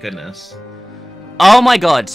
Goodness. Oh my god.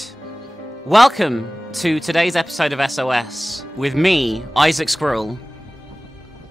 Welcome to today's episode of SOS with me, Isaac Squirrel.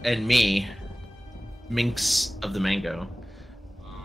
And me, Minx of the Mango.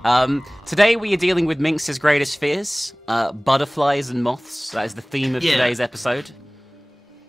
Um, today we are dealing with Minx's greatest fears, uh, butterflies and moths. That is the theme of Yeah. today's episode.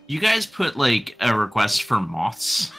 You guys put like a request for moths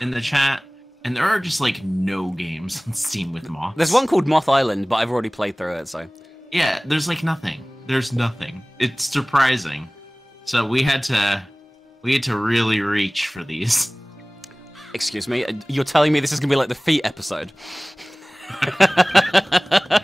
in the chat, and there are just like no games on Steam with moths. There's one called Moth Island, but I've already played through it, so. Yeah, there's like nothing. There's nothing. It's surprising. So we had to we had to really reach for these. Excuse me, uh, you're telling me this is gonna be like the feet episode?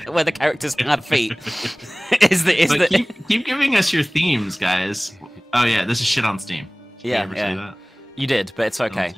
Where the characters can have feet. is the is But the keep, keep giving us your themes, guys. Oh yeah, this is shit on Steam. Did Yeah, you yeah. You did, but it's okay.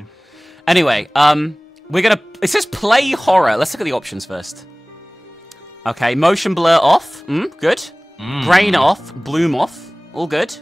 Anyway, um, we're gonna. It says play horror. Let's look at the options first. Okay, motion blur off. Mm, good. Mm. Brain off. Bloom off. All good.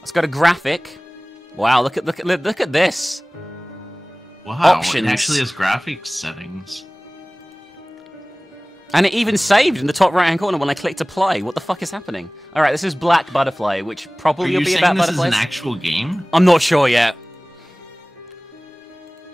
Let's go to graphic. Wow, look at look at look at this. Wow, options. It actually has graphics settings. And it even saved in the top right hand corner when I clicked apply. What the fuck is happening? All right, this is Black Butterfly, which probably you will be saying about this is an actual game? I'm not sure yet.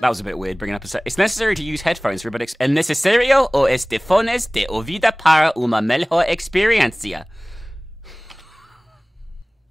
That was a bit weird, bringing up a set. It's necessary to use headphones for ex- ¿Es necesario o estefones de oída para una mejor experiencia?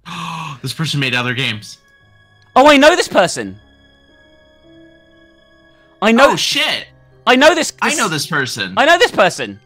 This person made other games. Oh, I know this person. I know. Oh shit! I know this, I know this person. I know this person.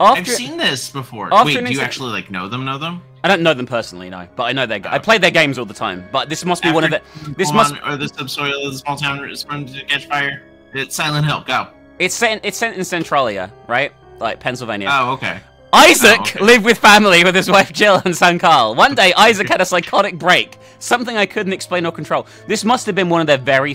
After, I've seen this before. after Wait, do you actually like know them? Know them? I don't know them personally, no, but I know their. I Oh. play their games all the time. But this must be one of the. This must. or the subsoil of the small town is run to catch fire. It's Silent Hill. Go. It's set. In, it's set in Centralia, right? Like Pennsylvania. Oh, okay. Isaac Oh, okay. lived with family with his wife Jill and son Carl. One day, Isaac had a psychotic break, something I couldn't explain or control. This must have been one of their very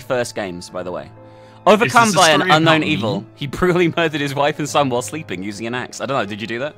first games, by the way. Overcome Is this a by an unknown me? evil, he brutally murdered his wife and son while sleeping using an axe. I don't know, did you do that?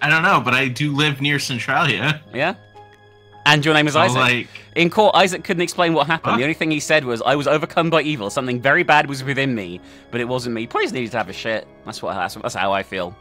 I don't know, but I do live near Centralia. Yeah? And your name is So, Isaac. like, In court, Isaac couldn't explain what happened. Huh? The only thing he said was, I was overcome by evil. Something very bad was within me, but it wasn't me. Probably just needed to have a shit. That's, what, that's, that's how I feel.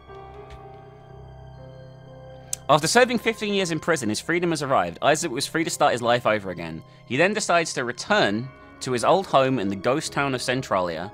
After serving 15 years in prison, his freedom has arrived. Isaac was free to start his life over again. He then decides to return to his old home in the ghost town of Centralia,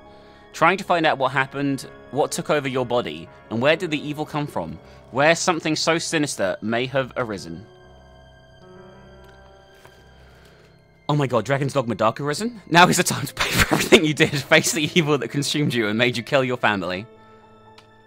trying to find out what happened, what took over your body, and where did the evil come from, where something so sinister may have arisen. Oh my god, Dragon's Dogma Dark Arisen? Now is the time to pay for everything you did. Face the evil that consumed you and made you kill your family.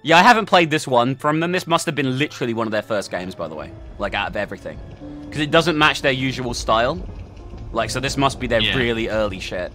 Yeah, I haven't played this one from them. This must have been literally one of their first games, by the way. Like, out of everything. Because it doesn't match their usual style. Like, so this must be their Yeah. really early shit.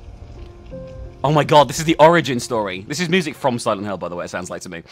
Oh my god, this is the origin story. This is music from Silent Hill, by the way, it sounds like to me.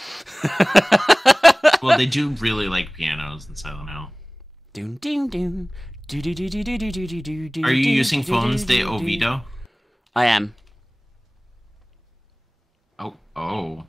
well, they do really like pianos in Silent Hill. Doom, doom, doom. Do, do, do, do, do, do, do, do, do, do, Are you using phones de do. Oviedo? I am. Oh, oh.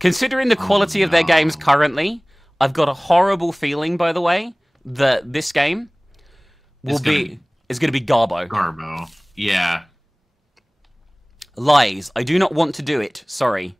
Considering the quality of their oh, games currently, I've got a horrible feeling, by the way, that this game will be- is going to be Garbo. Garbo. Yeah. Lies. I do not want to do it. Sorry.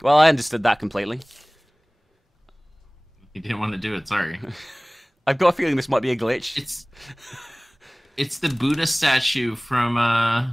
Well, I understood that completely. You didn't want to do it, sorry. I've got a feeling this might be a glitch. It's it's the Buddha statue from uh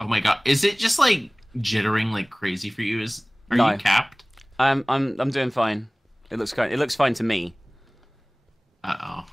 Oh my god. Is it just like jittering like crazy for you? Is are No. you capped? I'm I'm I'm doing fine. It looks kind. It looks fine to me. Uh oh.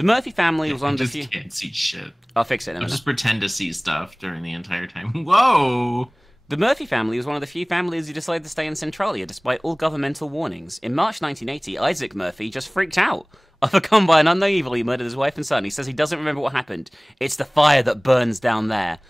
The Murphy family was I one of the just few. can't see shit. I'll fix it I'll just pretend to see stuff during the entire time. Whoa! The Murphy family was one of the few families who decided to stay in Centralia despite all governmental warnings. In March 1980, Isaac Murphy just freaked out. Overcome by an unknown evil, he murdered his wife and son. He says he doesn't remember what happened. It's the fire that burns down there.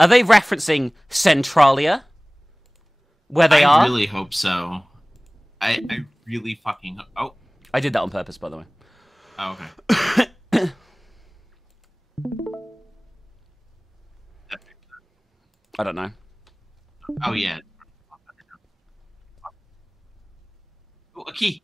Are they referencing Centralia? Where they I are? I really hope so. I I really fucking ho- oh I did that on purpose, by the way. oh okay. I don't know. Oh yeah. Oh, a key.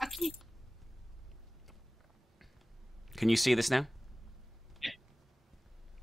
A key. Can you see this now? Yeah.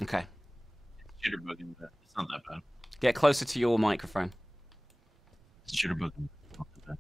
Okay. Jitterbugging, but it's not that bad. Get closer to your microphone. It's jitterbugging. it's not that bad.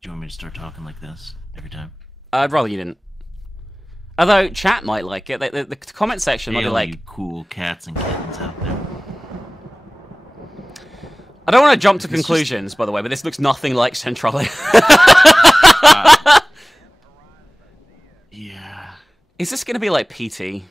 Do you want me to start talking like this every time? Uh, I'd rather you didn't. Although chat might like it. The, the, the comment section might be like, cool cats and kittens out there. I don't want to jump to This just- conclusions, by the way, but this looks nothing like Centralia. Yeah. Is this going to be like PT?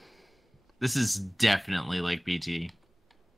This is definitely like PT.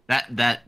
That that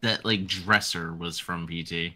that like dresser was from PT.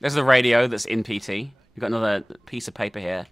There's the radio that's in PT. We've got another piece of paper here.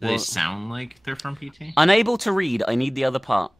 Do Well- they sound like they're from PT? Unable to read. I need the other part.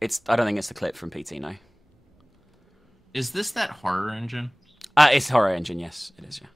It's. I don't think it's the clip from PT. No. Is this that horror engine? Uh, it's horror engine. Yes, it is. Yeah.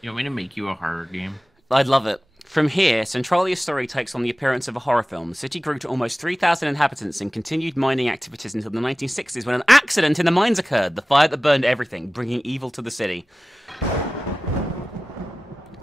You want me to make you a horror game? I'd love it. From here, Centralia's story takes on the appearance of a horror film. The city grew to almost 3,000 inhabitants and continued mining activities until the 1960s when an accident in the mines occurred, the fire that burned everything, bringing evil to the city.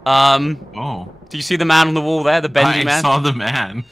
Um, Oh, do you see the man on the wall there, the bendy I man? I saw the man.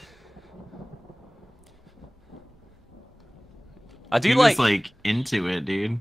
I do He like, was like into it, dude.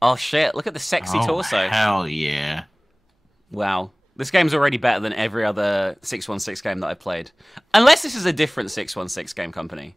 Oh shit, look at the sexy oh, torso. Hell yeah. Wow. This game's already better than every other 616 game that I've played. Unless this is a different 616 game company.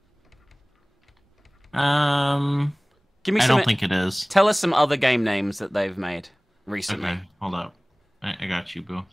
Um, Give me I some don't think it is. Tell us some other game names that they've made recently. Okay, hold up. I, I got you, boo.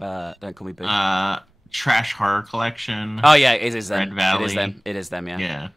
Uh, don't call me boo. Uh, Trash Horror Collection. oh yeah, it is them. Red Valley. It is them. It is them. Yeah. yeah.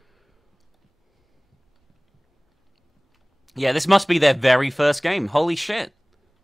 Yeah, this must be their very first game. Holy shit.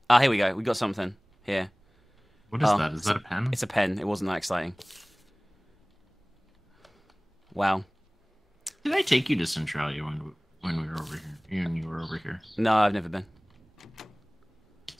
Ah, here we go. We got something here. What is Oh, that? Is that a pen? It's a pen. It wasn't that exciting. Wow. Did I take you to Centralia when when we were over here? When you were over here? No, I've never been.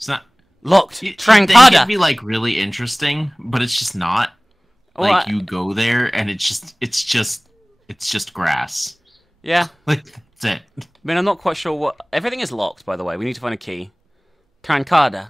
It's not. Locked. You Trancada. it'd be like really interesting, but it's just not. Well, Like I- you go there and it's just it's just it's just grass. Yeah. Like that's it. I mean, I'm not quite sure what. Everything is locked, by the way. We need to find a key. Trancada.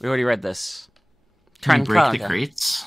We already read this. Can you break the crates?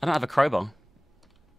I don't have a crowbar.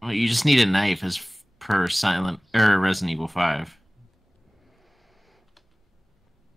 Well, you just need a knife as per Silent or Resident Evil Five.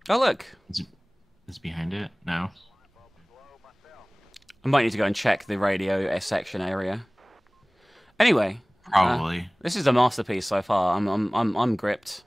Oh, look. Is behind it? No. I might need to go and check the radio uh, section area. Anyway, Probably. this is a masterpiece so far. I'm, I'm, I'm, I'm gripped.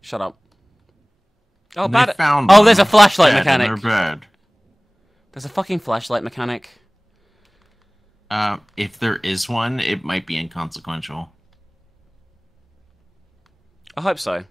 Shut up. Oh, They bad. found oh, there's a flashlight in mechanic. their bed. There's a fucking flashlight mechanic. Uh, if there is one, it might be inconsequential. I hope so.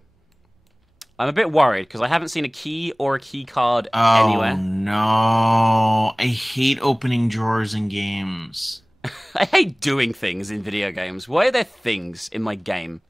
I'm a bit worried because I haven't seen a key or a key card Oh anywhere. no! I hate opening drawers in games. I hate doing things in video games. Why are there things in my game?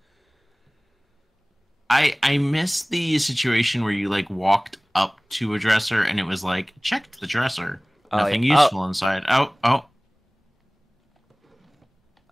I I miss the situation where you like walked up to a dresser and it was like checked the dresser. Oh, Nothing yeah. Oh. useful inside. Oh oh.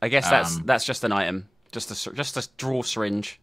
I guess that's Um, that's just an item, just a just a draw syringe.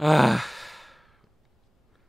Ah.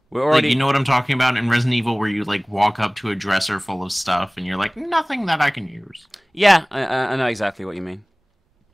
We're Like already. you know what I'm talking about in Resident Evil, where you like walk up to a dresser full of stuff and you're like nothing that I can use. Yeah, I, I know exactly what you mean.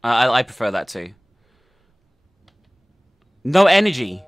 I, I prefer that too. No energy.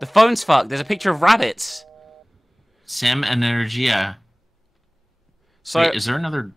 The phone's fucked. There's a picture of rabbits. Sim Energia. So Wait, is there another?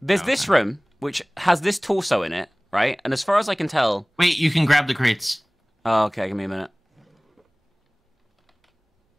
there's this okay. room which has this torso in it, right? And as far as I can tell, Wait, you can grab the crates. Oh, okay, give me a minute.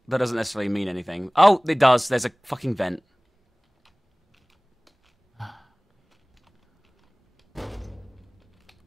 That doesn't necessarily mean anything. Oh, it does. There's a fucking vent.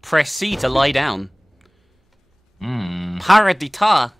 Press C to lie down. Hmm. Paradita.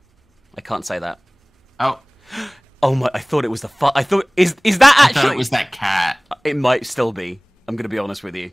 I can't say that. Oh, Oh my! I thought it was the fu- I thought is is that actually? I thought it was that cat. It might still be. I'm gonna be honest with you.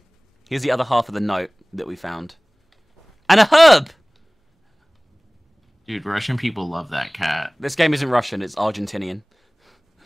Here's the other half of the note that we found. And a herb. Dude, Russian people love that cat. This game isn't Russian. It's Argentinian.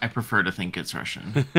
I prefer to think it's Russian.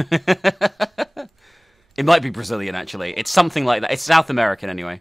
It might be Brazilian actually. It's something like that. It's South American anyway.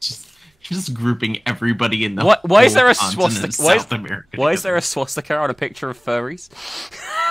just, Just grouping everybody in the. What- why is there a swastika- why is- Why is there a swastika on a picture of furries?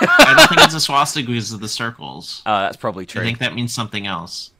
I don't think it's a swastika because of the circles. Oh, that's probably true. I think that means something else.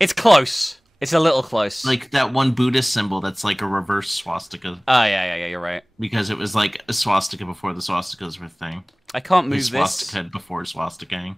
It's close. It's a little close. Like that one Buddhist symbol that's like a reverse swastika oh yeah, yeah, yeah. You're right. because it was like a swastika before the swastikas were a thing. I can't move this. swastika before swastikaing.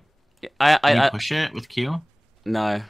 I, I, Can you I, push it with Q? no.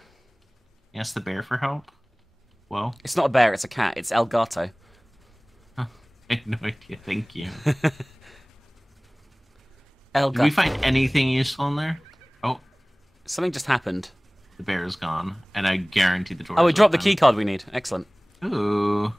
Ask the bear for help. Well, It's not a bear. It's a cat. It's Elgato. I had no idea. Thank you. Elgato. Did we find anything useful in there? Oh, Something just happened. The bear is gone, and I guarantee the door. Oh, we dropped the open. key card we need. Excellent. Ooh.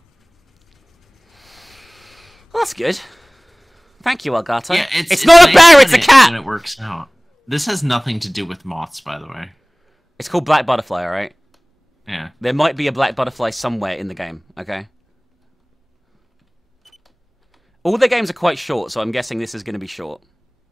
Well, that's good. Thank you, Elgato. Yeah, it's, it's, not a bear. It's a cat. And it works out. This has nothing to do with moths, by the way. It's called Black Butterfly. All right. Yeah. There might be a black butterfly somewhere in the game. Okay. All the games are quite short, so I'm guessing this is going to be short.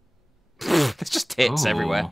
There's just tits Ooh. everywhere.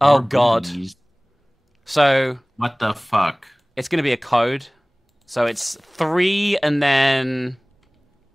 Oh More god. boobies. So What the fuck? it's going to be a code. So it's three and then.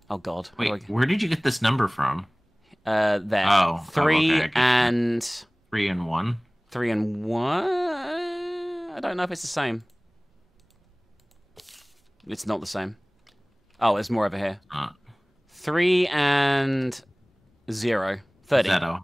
Oh god. Where Wait, where did you get this number from? Uh, there. Oh, oh, Three okay, get you. and Three and one? three and one. I don't know if it's the same. It's not the same. Oh, there's more over here. Uh, Three and zero. Thirty. Zeto.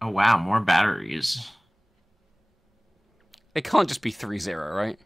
Oh wow, more batteries. It can't just be three zero, right?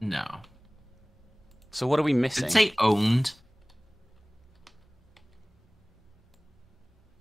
No. So what are we missing? Did it say owned?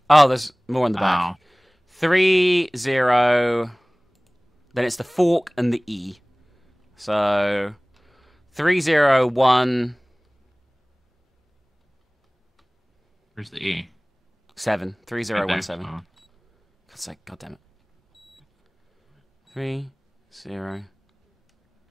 Oh, there's more in the back. Wow. Three zero. Then it's the fork and the e. So three zero one Where's the E? Seven. Three zero one seven. Oh. God's sake, God damn it. Three zero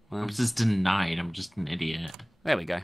one. This is denied. I'm just an idiot. There we go.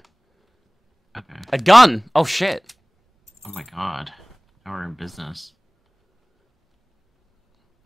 Okay. A gun. Oh shit. Oh my god. Now we're in business.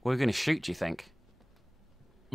We're gonna shoot? Do you think?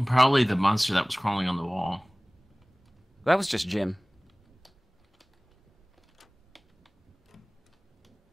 Probably the monster that was crawling on the wall. That was just Jim.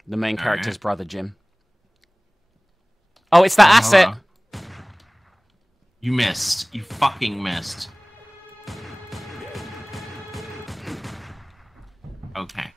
The main character's brother, Jim. Oh, it's that Oh, asset. You missed. You fucking missed. Okay.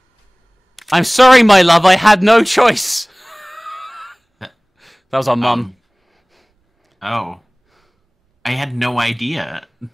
I'm sorry, my love. I had no choice. that was our mum. Um, oh. I had no idea.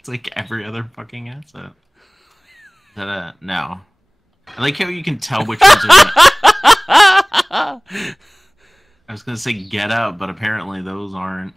It's like every other fucking asset. That, uh, no. I like how you can tell which ones are. I was gonna say get up, but apparently those aren't.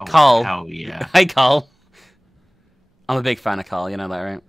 Oh, Carl. Hell yeah. Hey, Carl. I'm a big fan of Carl. You know that, right?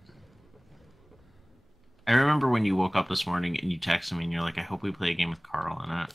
I remember when you woke up this morning and you texted me and you're like, I hope we play a game with Carl in it.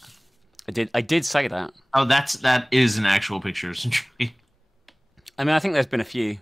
I did. I did say that. Oh, that's that is an actual picture of Century. I mean, I think there's been a few.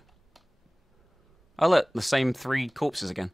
Oh look, the same three corpses again.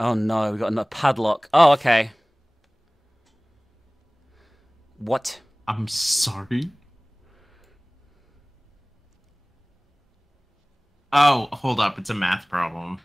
Oh no, we got another padlock. Oh, okay. What? I'm sorry. Oh, hold up. It's a math problem.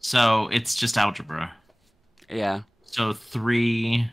So it's just algebra. Yeah. So three.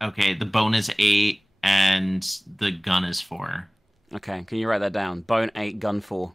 Okay, the bone is eight and the gun is four. Okay. Can you write that down? Bone eight, gun four.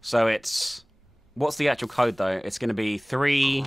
So it's what's the actual code though? It's going to be three,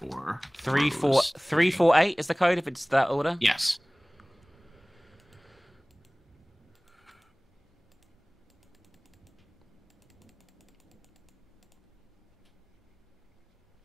four. three, four, three, four, eight is the code if it's that order. Yes.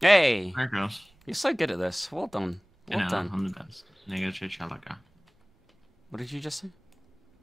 Hey, There it goes. you're so good at this. Well done. Well know, done. I'm the best. Nigga chichalaka. What did you just say?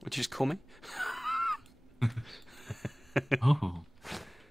Would you just call me? Oh,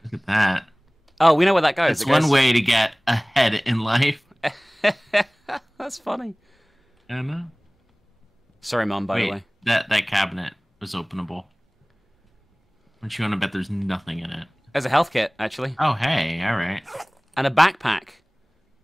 look at that. Oh, we know where that goes. It's It one way to get ahead in life. That's funny. I know. Sorry, mom. By the way. that that cabinet was openable. Aren't you gonna bet there's nothing in it? There's a health kit, actually. Oh, hey, all right. And a backpack.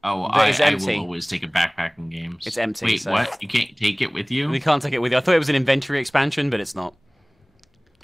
Oh, I, I will always take a backpack in games. It's empty, Wait, so- what? You can't take it with you? We can't take it with you. I thought it was an inventory expansion, but it's not.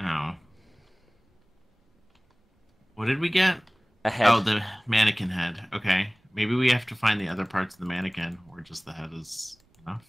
Oh. What did we get? A head. Oh, the mannequin head. Okay. Maybe we have to find the other parts of the mannequin, or just the head is enough.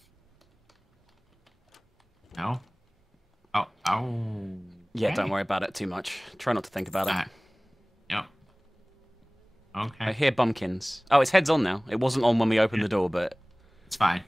No? Oh, oh. yeah, okay. don't worry about it too much. Try not to think about it. Ah, Yep. I Okay. hear bumpkins. Oh, its head's on now. It wasn't on when we opened the door, but It's fine.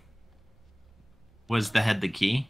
Was the head the key?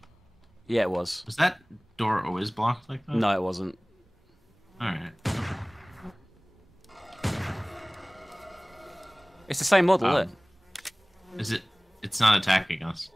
yeah, it was. Was that door always blocked like that? No, it wasn't. Alright. It's the same model, Um, isn't it? Is it? It's not attacking us.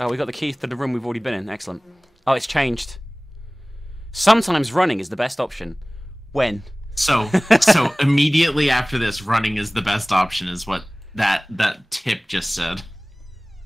Oh, we got the keys to the room we've already been in. Excellent. Oh, it's changed. Sometimes running is the best option. When? So, so immediately after this, running is the best option, is what that that tip just said.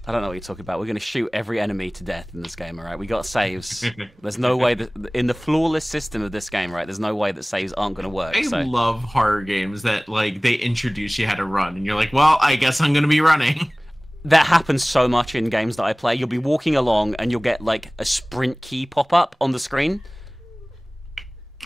I don't know what you're talking about. We're going to shoot every enemy to death in this game, all right? We got saves. There's no way that in the flawless system of this game, right? There's no way that saves aren't going to work. I So love horror games that like they introduce you how to run, and you're like, well, I guess I'm gonna be running. that happens so much in games that I play. You'll be walking along and you'll get like a sprint key pop up on the screen,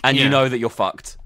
and you know that you're fucked.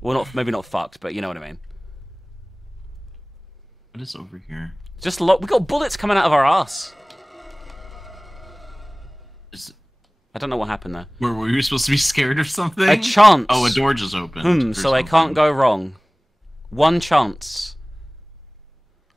Well, not maybe not fucked, but you know what I mean. What is over here? Just look, we got bullets coming out of our ass. I don't know what happened there. were, were you supposed to be scared or something? A chance. Oh, a door just opened. Hmm, so I something. can't go wrong. One chance.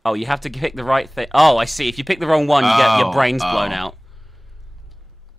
Oh, you have to pick the right thing. Oh, I see. If you pick the wrong one, you get your Oh, brains blown oh. out.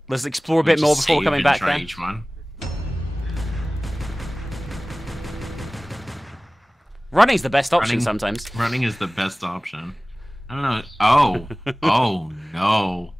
Let's explore a We bit more before coming back try there. Each one. Running's the best option Running- sometimes. Running is the best option. I don't know. Oh, oh no.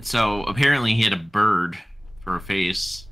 So apparently he had a bird for a face.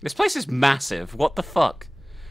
This place is massive. What the fuck?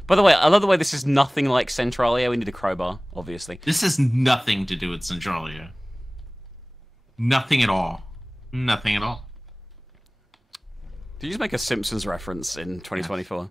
By the way, I love the way this is nothing like Centralia. We need a crowbar, obviously. This has nothing to do with Centralia. Nothing at all. Nothing at all. Did you just make a Simpsons reference in 2024?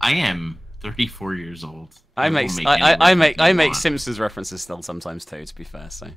I am 34 years old. I will make, I, I, I make I make. Simpsons references still sometimes too. To be fair, so.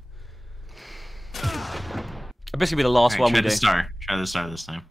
I bet be the last Alright, one try we the do. star. Try the star this time.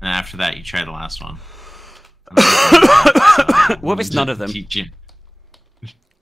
And after that, you try the last one. What if it's none of them?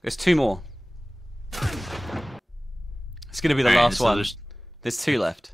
There's two more. It's gonna be the last so one. there's- There's two left.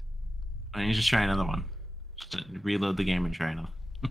I need to try another one? Just reload the game and try another.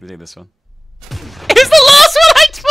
We do this one. It's the last one. I t-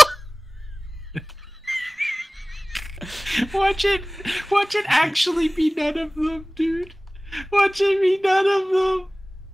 Watch it. Watch it actually be none of them, dude. Watch it be none of them.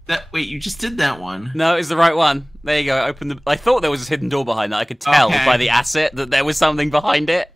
That wait, you just did that one. no, it's the right one. There you go. Open the. I thought there was a hidden door behind that. I could tell Okay. by the asset that there was something behind it.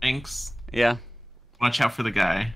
Thanks. Yeah. Watch out for the guy.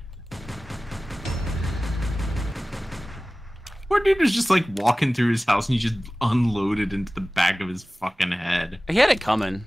Poor dude was just like walking through his house and he just unloaded into the back of his fucking head. He had it coming.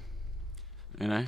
You know?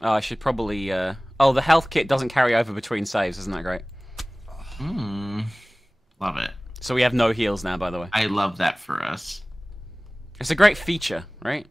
Oh, I should probably. Uh... Oh, the health kit doesn't carry over between saves. Isn't that great? Hmm. Love it. So we have no heals now, by the way. I love that for us. It's a great feature, right?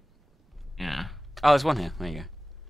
Yeah. Oh, there's one here. There you go.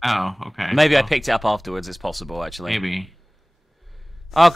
Oh, okay. Maybe I picked it up afterwards. It's possible, actually. Maybe. Oh.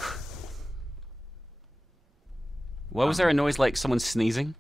Why was there a noise like someone sneezing?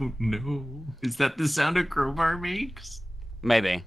Oh no. Is that the sound a crowbar makes? Maybe.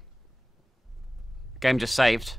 Game just saved.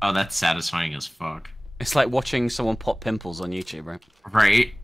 Oh, that's satisfying as fuck. It's like watching someone pop pimples on YouTube, right? Right?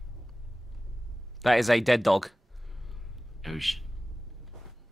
That is a dead dog. Oh sh-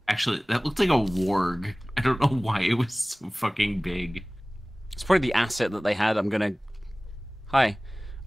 Actually, that looked like a warg. I don't know why it was so fucking big. It's probably the asset that they had. I'm gonna. Hi.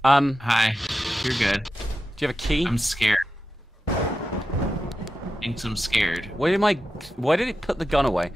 Um, Hi. You're good. do you have a key? I'm scared. Thinks I'm scared. Why did my? Why did it put the gun away?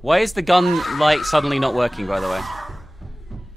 Why is the gun light suddenly not working? By the way,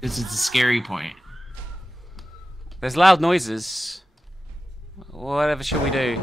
This is the scary point. there's loud noises. Whatever should we do?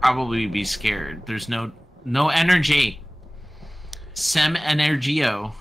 Probably be scared. There's no no energy. Sem Energio.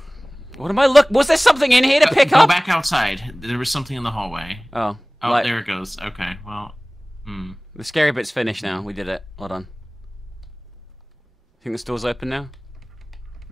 What am I look? Was there something in here to pick Go up? Go back outside. There was something in the hallway. Oh, Oh, like, there it goes. Okay, well, hmm. the scary bit's finished now. We did it. Hold on. Think this door's open now?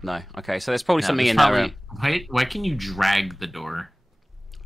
No. Okay, so there's probably No, something there's in there. probably- Why, why can you drag the door?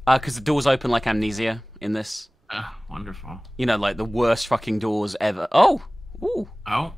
Uh, because the door's open like amnesia in this. Uh, wonderful. You know, like the worst fucking doors ever. Oh! Ooh. Oh, all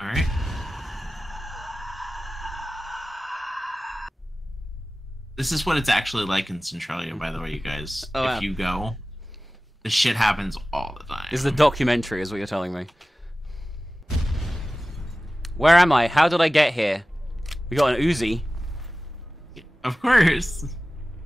right. This is what it's actually like in Centralia, by the way, you guys. Oh, if wow. you go, the shit happens all the time. Is the documentary, is what you're telling me. Where am I? How did I get here? We got an Uzi. Of course.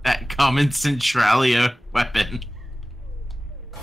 That common Centralia weapon. Are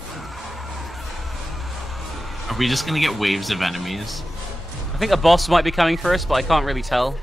we just gonna get waves of enemies? I think a boss might be coming for us, but I can't really tell.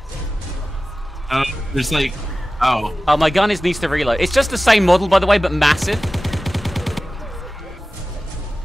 Oh, there's like, oh, Oh, my gun is needs to reload. It's just the same model, by the way, but massive.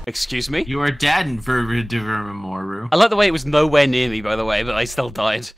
Excuse me? you are dead in Vervidivermoru. I like the way it was nowhere near me, by the way, but I still died.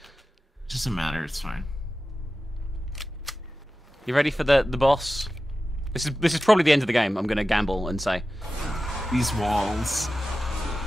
Doesn't matter, it's fine. You ready for the the boss? This is this is probably the end of the game. I'm gonna gamble and say. These walls.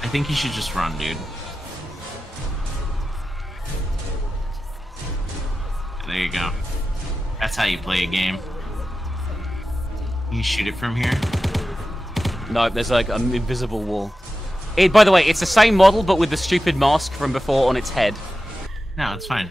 I think you should just run, dude. There you go. That's how you play a game. You shoot it from here. No, there's like an invisible wall. It, by the way, it's the same model, but with the stupid mask from before on its head. No, it's fine.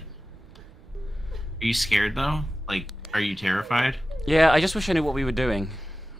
Are you scared though? Like, are you terrified? Yeah, I just wish I knew what we were doing.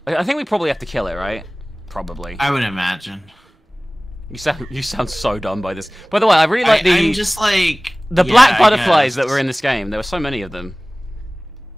I, I think we probably have to kill it, right? Probably. I would imagine. You sound you sound so dumb by this. By the way, I really like I, the I'm just like the yeah, black butterflies that were in this game. There were so many of them.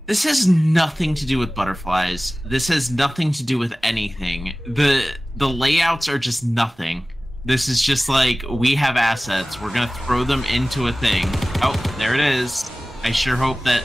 This has nothing to do with butterflies. This has nothing to do with anything. The the layouts are just nothing. This is just like we have assets. We're gonna throw them into a thing. Oh, there it is. I sure hope that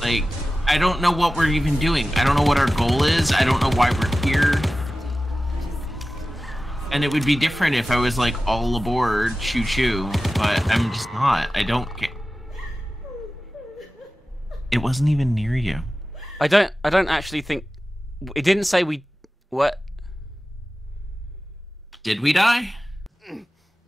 like I don't know what we're even doing. I don't know what our goal is. I don't know why we're here. And it would be different if I was like all aboard, choo choo, but I'm just not. I don't get. It wasn't even near you. I don't I don't actually think it didn't say we what Did we die?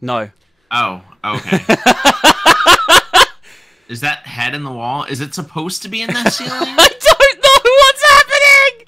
no. Oh, okay. Is that head in the wall? Is it supposed to be in the ceiling? I don't know what's happening.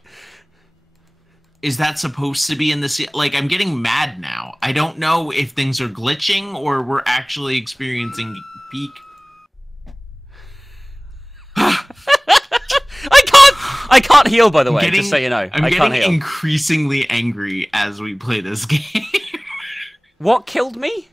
Is that supposed to be in the ceiling? Like, I'm getting mad now. I don't know if things are glitching or we're actually experiencing peak. I can't I can't heal by the way, Getting- just so you know. I'm I can't getting heal. increasingly angry as we play this game. What killed me?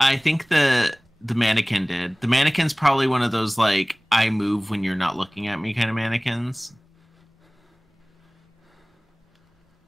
I think the the mannequin did. The mannequin's probably one of those like I move when you're not looking at me kind of mannequins.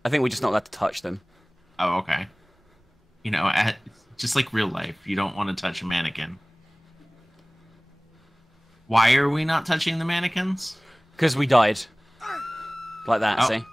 I think we're just not allowed to touch them. Oh, okay. You know, at, just like real life, you don't want to touch a mannequin. Why are we not touching the mannequins? Because we died. Like that, Oh. see?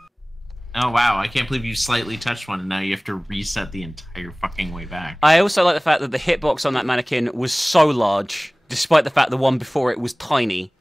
Oh wow, I can't believe you slightly touched one and now you have to reset the entire fucking way back. I also like the fact that the hitbox on that mannequin was so large, despite the fact the one before it was tiny.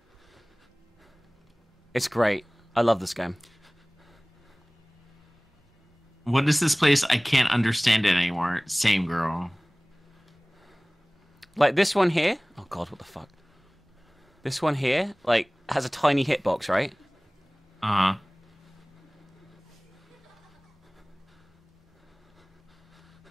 It's great. I love this game. What is this place? I can't understand it anymore. Same girl. Like this one here. Oh god, what the fuck? This one here, like, has a tiny hitbox, right? Uh huh.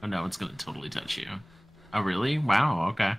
Oh no, it's gonna totally touch you. Oh really? Wow, okay.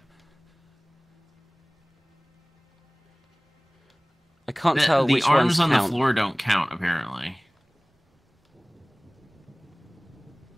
I can't The, tell the which arms ones on count. the floor don't count, apparently.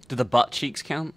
Do the butt cheeks count?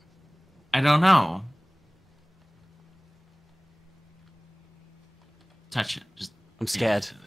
I don't know. Touch it. Just I'm scared. Yeah, there you go.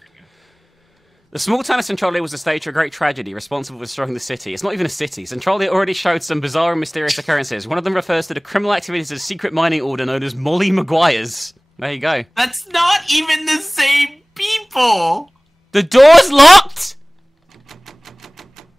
The small town of Centralia was the stage for a great tragedy responsible for destroying the city. It's not even a city. Centralia already showed some bizarre and mysterious occurrences. One of them refers to the criminal activities of a secret mining order known as Molly Maguires. There you go. That's not even the same people. The door's locked!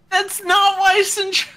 That's not why Central.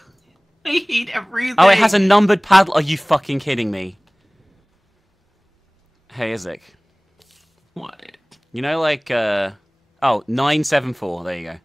I hate everything. Oh, it has a numbered paddle. Are you fucking kidding me? Hey, Isaac. What? You know, like, uh, oh, 974. There you go. I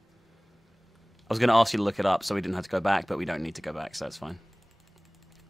was going to ask you to look it up so we didn't have to go back, but we don't need to go back, so that's fine.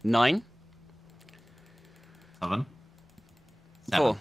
Nine? Seven. Four.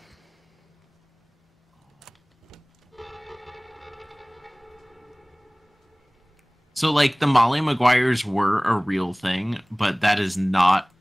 So like the Molly Maguires were a real thing, but that is not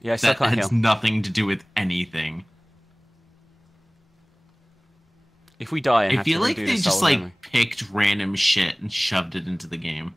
Yeah, that has heal. nothing to do with anything. If we die, I, feel like they just like picked random shit and shoved it into the game.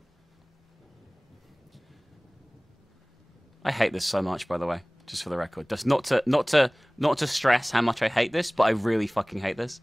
I hate this so much, by the way. Just for the record, just not to not to not to stress how much I hate this, but I really fucking hate this.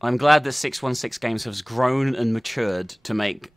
I'm glad that 616 Games has grown and matured to make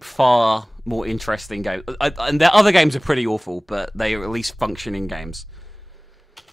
far more interesting games. And their other games are pretty awful, but they are at least functioning games.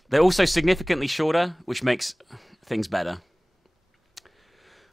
They're also significantly shorter, which makes things better.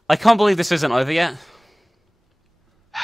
I can't believe this isn't over yet.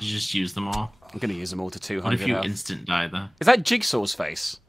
You just use them all. I'm gonna use them all to What if you health. instant die though? Is that Jigsaw's face?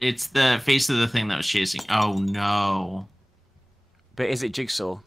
It's the face of the thing that was chasing. Oh no! But is it Jigsaw?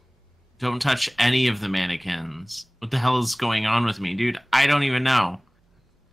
Don't touch any of the mannequins. What the hell is going on with me, dude? I don't even know.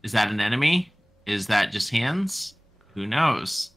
Is that an enemy? Is that just hands? Who knows?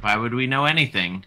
Why would we know anything?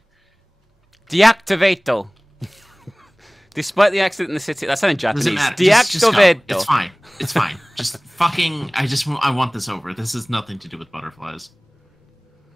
Deactivato. Despite the accident in the city, that's not in Japanese. Doesn't matter. Just, just. Deactivato. It's fine. It's fine. just fucking. I just. I want this over. This has nothing to do with butterflies.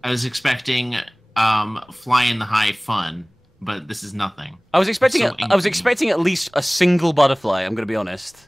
I was expecting um fly in the high fun, but this is nothing. I was expecting. So a, I was expecting at least a single butterfly. I'm gonna be honest.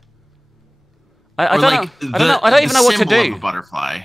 I, I don't like, know. I don't know. I don't even know what to do. butterfly.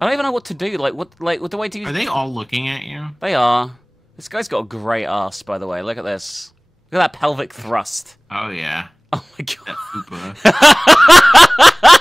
I don't even know what to do. Like what? Like what do I do? Are they all looking at you? They are. This guy's got a great ass, by the way. Look at this. Look at that pelvic thrust. Oh yeah, Oh my god.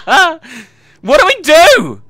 that. What do we do?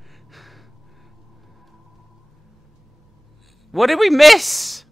What did we miss?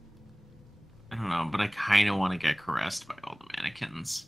I don't know, but I kind of want to get caressed by all the mannequins.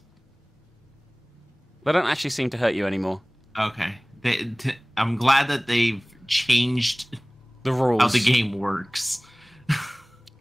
They don't actually seem to hurt you anymore. Okay, they, t- I'm glad that they've changed The rules. how the game works.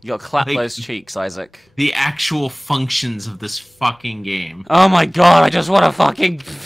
You gotta clap Like- those cheeks, Isaac. the actual functions of this fucking game. Oh my god, I just want to fucking.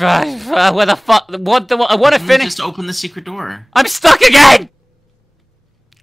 Where the fuck? What the? I want to finish. Just open the secret door. I'm stuck again!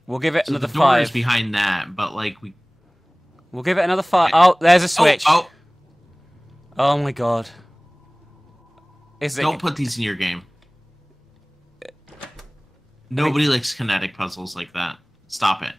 We'll give it So another the door is behind that, but like we. We'll give it another five. Oh, there's a switch. Oh, Oh my god. Is oh, don't put these in your game. Nobody likes kinetic puzzles like that. Stop it.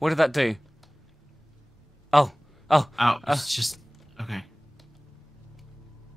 What did that do? Oh. Oh. Oh, it's just okay.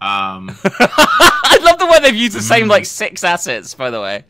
Um, I love the way they've used the same, Mm. like, six assets, by the way.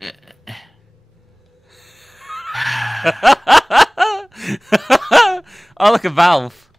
oh, look, a valve.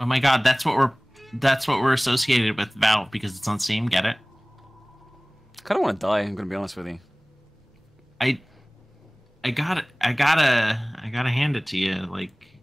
oh my god, that's what we're that's what we're associated with Valve because it's on Steam. Get it? I kind of want to die, I'm going to be honest with you. I I gotta I gotta I gotta hand it to you. Like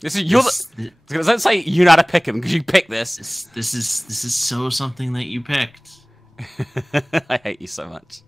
This is, you're this, the, don't say you know how to pick him, because you pick this. this this is this is so something that you picked. I hate you so much.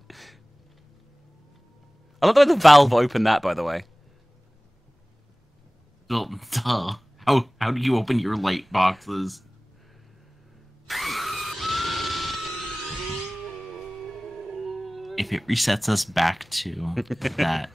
I love the way the valve opened that, by the way. Well, duh. How how do you open your light boxes? If it resets us back to that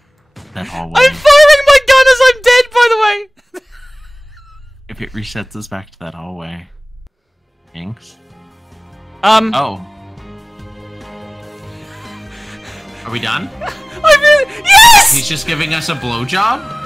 that hallway, I'm firing my gun as I'm dead, by the way! if it resets us back to that hallway, thanks. Um, Oh, are we done? I really- yes! He's just giving us a blowjob.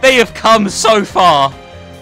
They have come so far.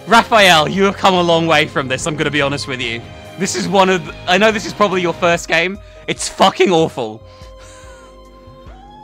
Raphael, you have come a long way from this, I'm gonna be honest with you. This is one of. I know this is probably your first game. It's fucking awful.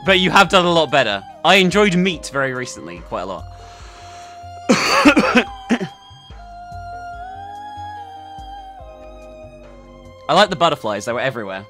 But you have done a lot better. I enjoyed Meat very recently, quite a lot. I like the butterflies, they were everywhere.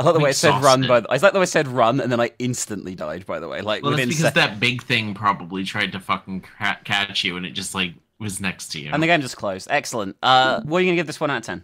I like the way it said run, but I like the way it said run, and then I instantly died. By the way, like Well, that's because sec- that big thing probably tried to fucking ca- catch you, and it just like was next to you. and the game just closed. Excellent. Uh, what are you gonna give this one out of ten?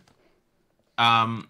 Um,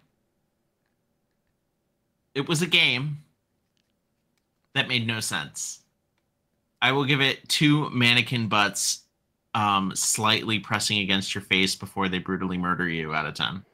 it was a game that made no sense. I will give it two mannequin butts, um, slightly pressing against your face before they brutally murder you out of ten.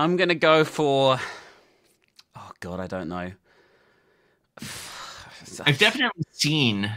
I'm gonna go for. Oh God, I don't know. I've definitely seen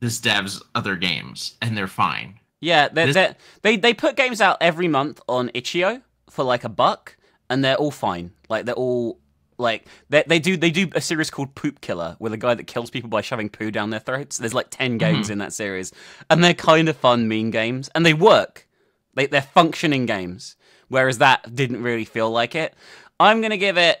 this dev's other games, and they're fine. Yeah, they're, This- they're, they they put games out every month on itch.io for like a buck, and they're all fine. Like they're all like they they do they do a series called Poop Killer with a guy that kills people by shoving poo down their throats. There's like ten mm-hmm. games in that series, and they're kind of fun, mean games, and they work. They they're functioning games. Whereas that didn't really feel like it. I'm gonna give it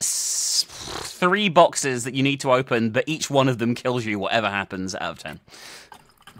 three boxes that you need to open, but each one of them kills you, whatever happens, out of ten.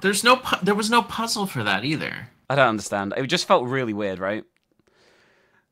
There's no, pu- there was no puzzle for that either. I don't understand. It just felt really weird, right?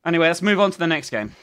Anyway, let's move on to the next game.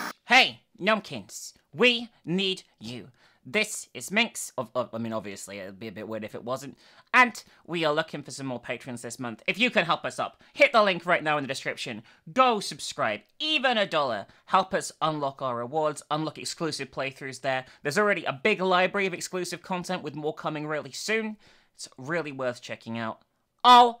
Hey, Nomkins, we need you. This is Minx. Of, of, I mean, obviously, it'd be a bit weird if it wasn't. And we are looking for some more patrons this month. If you can help us up, hit the link right now in the description. Go subscribe, even a dollar. Help us unlock our rewards, unlock exclusive playthroughs there. There's already a big library of exclusive content with more coming really soon. It's really worth checking out. Oh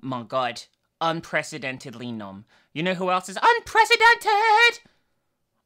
my god, unprecedentedly nom. You know who else is unprecedented?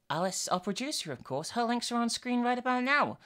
Alice, our producer, of course. Her links are on screen right about now.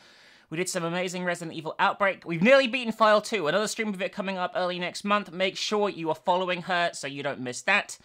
We did some amazing Resident Evil Outbreak. We've nearly beaten File 2. Another stream of it coming up early next month. Make sure you are following her so you don't miss that.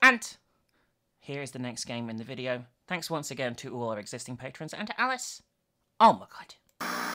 And here is the next game in the video. Thanks once again to all our existing patrons and to Alice. Oh my god.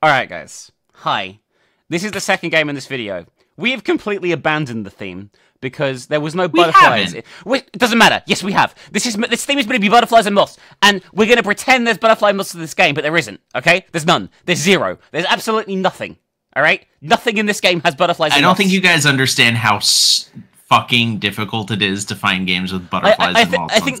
Alright, guys. Hi. This is the second game in this video. We have completely abandoned the theme because there was no butterflies. haven't. It, wait, it doesn't matter. Yes, we have. This is this theme is going to be butterflies and moths, and we're going to pretend there's butterfly moths in this game, but there isn't. Okay? There's none. There's zero. There's absolutely nothing. All right? Nothing in this game has butterflies. I don't moths. think you guys understand how s- fucking difficult it is to find games with I, butterflies I, I, and thi- moths I on think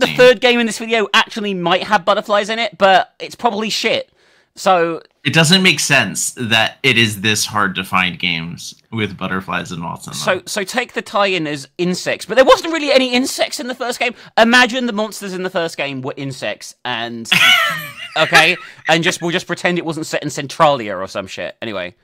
the Steam. third game in this video actually might have butterflies in it, but it's probably shit. So It doesn't make sense that it is this hard to find games with butterflies and them. So, so take the tie-in as insects, but there wasn't really any insects in the first game. Imagine the monsters in the first game were insects, and okay, and just we'll just pretend it wasn't set in Centralia or some shit. Anyway,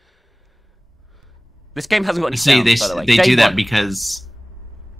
this game hasn't got any See, sounds, they the they Day do that because.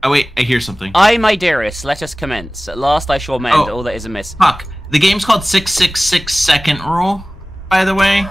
Oh wait, I hear something. I, my dearest, let us commence. At last, I shall mend Oh. all that is amiss. Fuck. The game's called 666 Second Rule, by the way.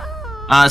Uh,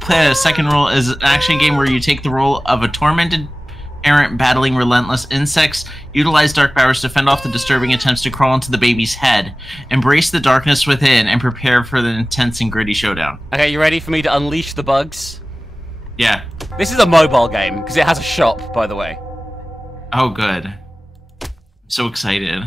666 uh, Second Rule is an action game where you take the role of a tormented parent battling relentless insects, utilize dark powers to fend off the disturbing attempts to crawl into the baby's head, embrace the darkness within, and prepare for the intense and gritty showdown. Okay, you ready for me to unleash the bugs? Yeah. This is a mobile game because it has a shop, by the way. Oh, good. I'm so excited.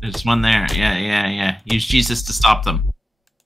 There's one there. Yeah, yeah, yeah. Use Jesus to stop them.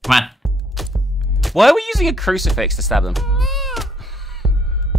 Come on. Why are we using a crucifix to stab them?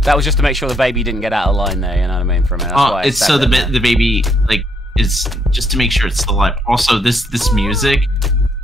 That was just to make sure the baby didn't get out of line there, you know what I mean, for a minute. Oh, why it's so the ba- the baby like is just to make sure it's still alive. Also, this this music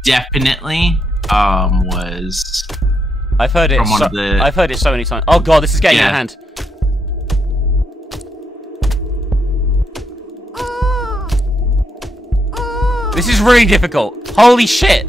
definitely um was I've heard it. from one So, of the- I've heard it so many times. Oh god, this is getting out of hand. This is really difficult. Holy shit!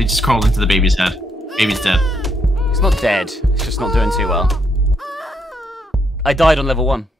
They just crawled into the baby's head. Baby's dead. It's not dead. It's just not doing too well. I died on level one.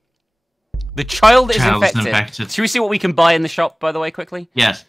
The child is Child is infected. infected. Should we see what we can buy in the shop, by the way, quickly? Yes.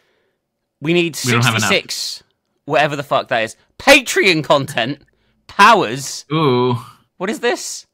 We need We don't have enough. 66, whatever the fuck that is. Patreon content, powers. Ooh. What is this?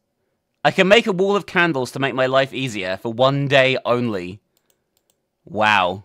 I can make a wall of candles to make my life easier for one day only. Wow.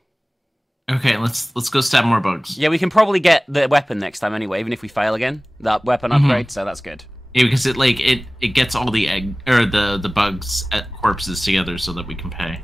Okay, let's let's go stab more bugs. Yeah, we can probably get the weapon next time anyway, even if we fail again. That weapon Mm-hmm. upgrade, so that's good. Yeah, because it like it it gets all the egg or the the bugs at corpses together so that we can pay.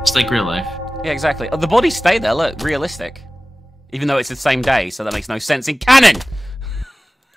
Just like real life. Yeah, exactly. Oh, the bodies stay there, look, realistic. Even though it's the same day, so that makes no sense in canon!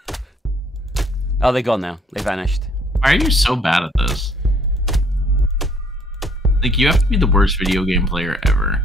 oh, they're gone now. They vanished. Why are you so bad at this? Like you have to be the worst video game player ever.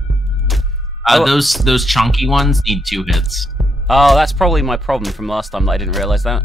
Uh, Oh. those those chunky ones need two hits. Oh, that's probably my problem from last time that I didn't realize that.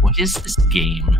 What is this game?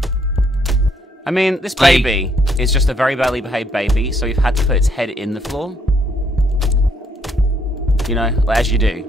I mean, this Like- baby is just a very badly behaved baby, so we've had to put its head in the floor. You know, like, as you do.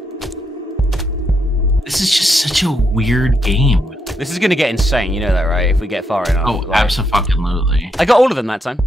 This is just such a weird game. This is gonna get insane, you know that, right? If we get far enough. Oh, Like- absolutely. I got all of them that time.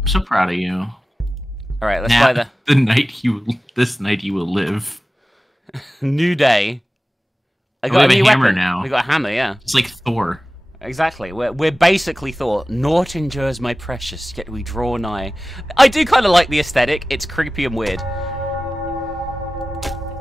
I'm so proud of you. All right, let's Now, buy the the night you this night you will live. new day. I Oh, got we have a a hammer weapon. now. We got a hammer, yeah. It's like Thor. Exactly. We're, we're basically thought, naught endures my precious, yet we draw nigh. I do kind of like the aesthetic. It's creepy and weird.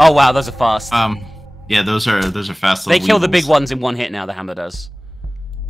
Oh wow, those are fast. Um, yeah, those are those are fast. they kill the big ones in one hit now, the hammer does.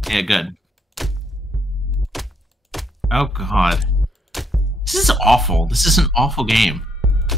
Yeah, good. Oh god, this is awful. This is an awful game.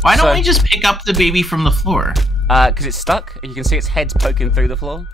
Why don't So- we just pick up the baby from the floor? Uh, because it's stuck, and you can see its head's poking through the floor.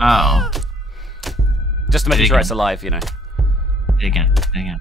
Oh, Just to make Dig sure in. it's alive, you know. again, again.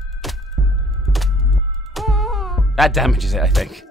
That damages it, I think.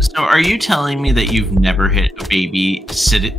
So, are you telling me that you've never hit a baby sit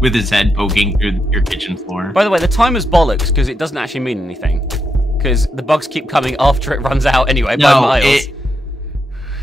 with his head poking through your kitchen floor? By the way, the timer's bollocks, because it doesn't actually mean anything. Because the bugs keep coming after it runs out anyway, by miles. it,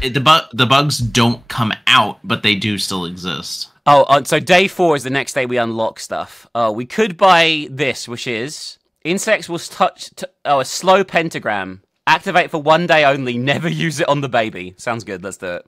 it the bu- the bugs don't come out, but they do still exist. Oh, uh, so day four is the next day we unlock stuff. Oh, we could buy this, which is insects will touch. T- oh, a slow pentagram. Activate for one day only. Never use it on the baby. Sounds good. Let's do it.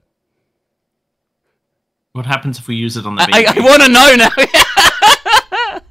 What happens if we use it on the I, baby? I want to know now.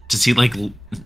Does he like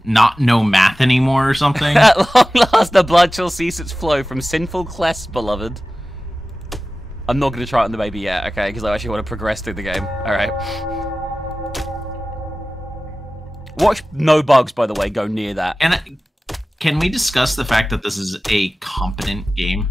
not know math anymore or something? At long last, the blood shall cease its flow from sinful clefts, beloved. I'm not going to try it on the baby yet, okay? Because I actually want to progress through the game. All right. Watch no bugs, by the way, go near that. and uh, can we discuss the fact that this is a competent game?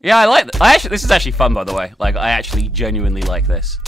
Yeah, I like. Th- I actually, this is actually fun, by the way. Like, I actually genuinely like this.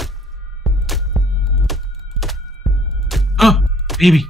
Oh, baby.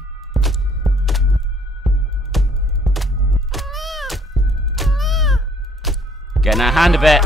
Getting a hand of it.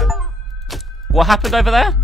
What happened over there?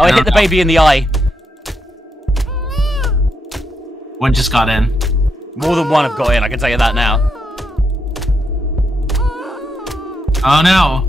Oh, I hit the know. baby in the eye. One just got in. More than one have got in. I can tell you that now. Oh no.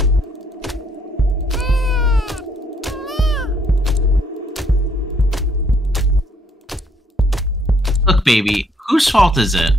Look, baby, whose fault is it?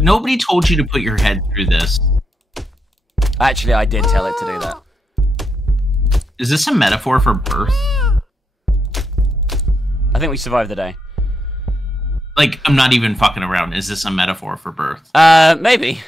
Nobody told you to put your head through this. Actually, I did tell it to do that. Is this a metaphor for birth? I think we survived the day. Like, I'm not even fucking around. Is this a metaphor for birth? Uh, maybe.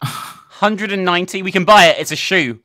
190. We can buy it. It's a shoe.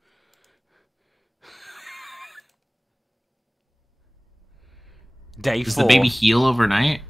Day Does four. the baby heal overnight?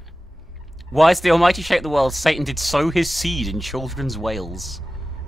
Why is the Almighty shape the world? Satan did sow his seed in children's wails.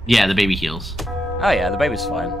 Yeah, the baby heals. Oh yeah, the baby's fine.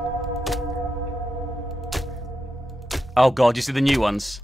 Oh god, you see the new ones?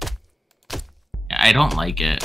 I don't like it.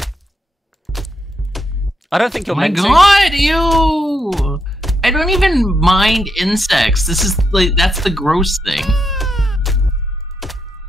I don't think you're Oh my meant to. god, ew! I don't even mind insects. This is like that's the gross thing.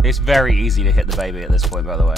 It's very easy to hit the baby at this point, by the way.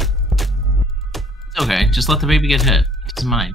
Okay. Just let the baby get hit. It's mine.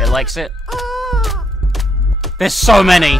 It likes it. There's so many.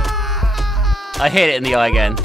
I hit it in the eye again.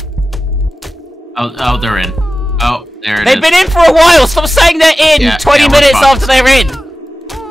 Oh, oh, they're in. Oh, there it They've is. been in for a while. Stop saying they're in. Yeah, 20 yeah, minutes fucked. after they're in.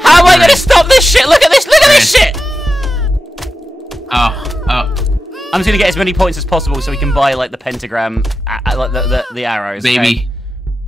How am I They're going to in. stop this shit? Look at this. Look at They're this in. shit. Oh, oh, I'm just going to get as many points as possible so we can buy like the pentagram, uh, like the, the, the arrows. baby.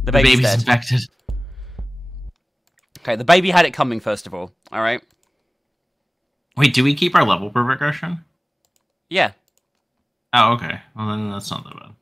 The The baby's, baby's dead. infected. Okay, the baby had it coming first of all. All right. Wait, do we keep our level progression? Yeah. Oh, okay. Well, then that's not that bad.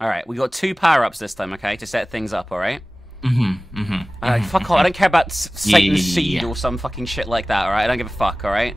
All right. We got two power ups this time. Okay, to set things up. All right. Mm-hmm. Mm-hmm. Uh, fuck off. I don't care about Satan's yeah, seed yeah. or some fucking shit like that. All right. I don't give a fuck. All right.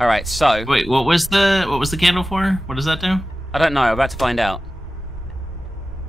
All right. So Wait, what was the what was the candle for? What does that do? I don't know. I'm about to find out.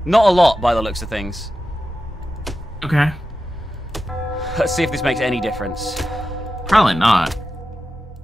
Not a lot by the looks of things. Okay. Let's see if this makes any difference. Probably not.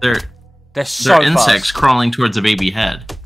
They're They're so they're fast. insects crawling towards a baby head.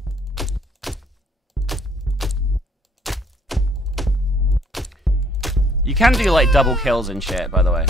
You can do like double kills and shit, by the way.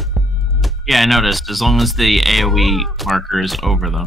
Yeah, I noticed. As long as the AOE marker is over them.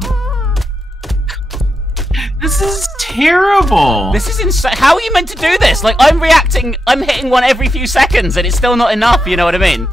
This is terrible. This is insane. How are you meant to do this? Like, I'm reacting, I'm hitting one every few seconds, and it's still not enough. You know what I mean?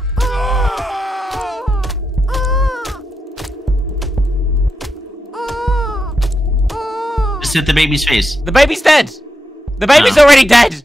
Hit the baby's face. The baby's dead. The baby's No. already dead.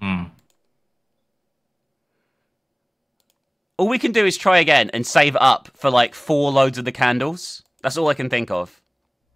Hmm. All we can do is try again and save up for like four loads of the candles. That's all I can think of.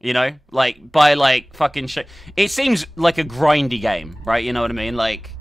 You know, like by like fucking shit. It seems like a grindy game, right? You know what I mean? Like,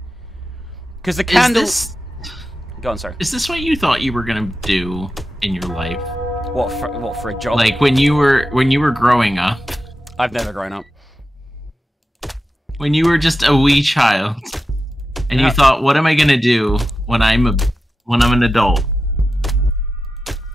because the candles. this Go on, sorry. is this what you thought you were gonna do in your life? What for? What for a job? Like when you were when you were growing up, I've never grown up. when you were just a wee child, and Yeah. you thought, "What am I gonna do when I'm a when I'm an adult?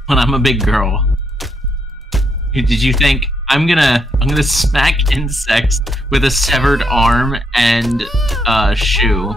When I'm a big girl?" Did you think I'm gonna I'm gonna smack insects with a severed arm and a shoe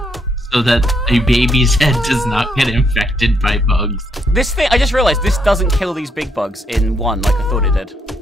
so that a baby's head does not get infected by bugs? This thing, I just realized this doesn't kill these big bugs in one like I thought it did.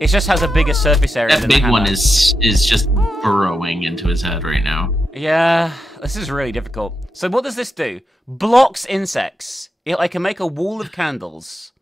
It just has a bigger surface area. That than the big one is is just burrowing into his head right now. Yeah, this is really difficult. So what does this do? Blocks insects. It, I can make a wall of candles.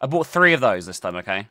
I bought three of those this time, okay?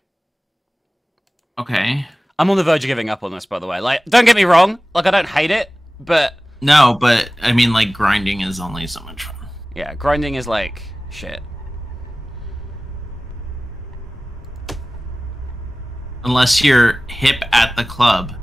Okay. I'm on the verge of giving up on this, by the way. Like, don't get me wrong. Like, I don't hate it, but No, but I mean, like grinding is only so much fun. yeah, grinding is like shit. Unless you're hip at the club.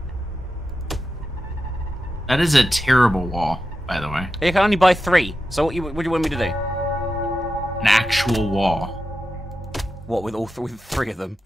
That is a terrible wall, by the way. You can only buy three. So what, you, what do you want me to do? An actual wall. What with all th- with three of them?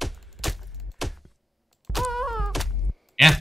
Yeah.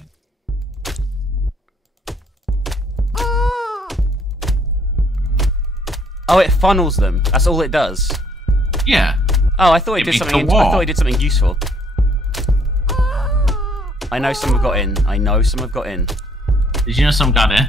Oh, it funnels them. That's all it does. Yeah. Oh, I thought it, It did something. I thought it did something useful. I know some have got in. I know some have got in. Did you know some got in?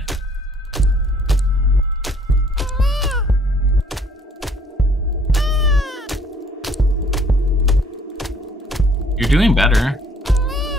You're doing better.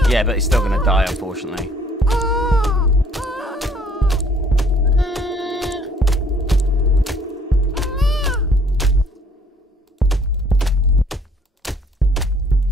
Yeah, but he's still gonna die, unfortunately.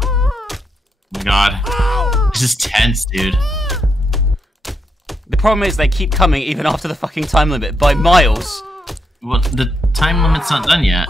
Oh my god. This is tense, dude. The problem is they keep coming even after the fucking time limit by miles. Well, the time limit's not done yet.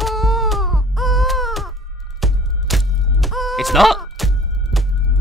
It's not.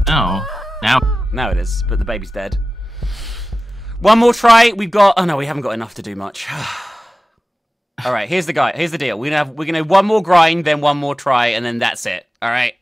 No. Now. Now it is, but the baby's dead. One more try. We've got. Oh no, we haven't got enough to do much. All right, here's the guy. Here's the deal. We're gonna have. We're gonna have one more grind, then one more try, and then that's it. All right.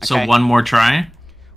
So one more try?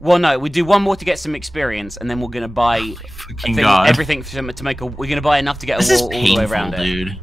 Well, no, we do one more to get some experience, and then we're gonna buy Fucking thing- god. everything to, to make a. We're gonna buy enough to get a this is wall all the way painful, around it. dude.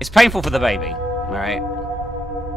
It's painful for the baby. All right.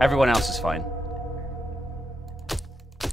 Everyone else is fine.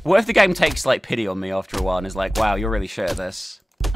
What if the game takes like pity on me after a while and is like, "Wow, you're really shit at this."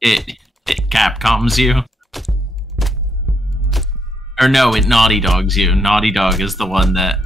It it Capcoms you. Or no, it Naughty Dogs you. Naughty Dog is the one that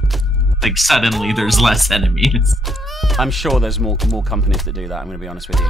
like suddenly there's less enemies. I'm sure there's more more companies that do that. I'm gonna be honest with you.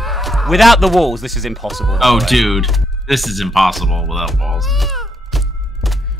Without the walls, this is impossible. Oh dude. This is impossible without walls.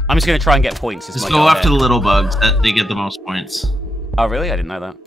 I'm just gonna try and get points. Just go after the little bugs. That they get the most points. Oh really? I didn't know that.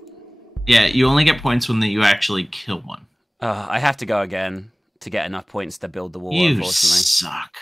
Yeah, you only get points when you actually kill one. Uh, I have to go again to get enough points to build the wall. You unfortunately. suck.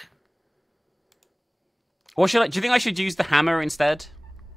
Or should I? Do you think I should use the hammer instead,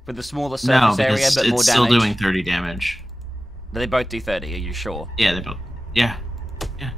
with the smaller No, surface area because but more it's damage? still doing 30 damage. They both do 30? Are you sure? Yeah, they both. Yeah. Yeah.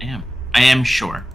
I am. I am sure.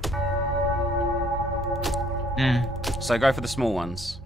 Eh. So go for the small ones.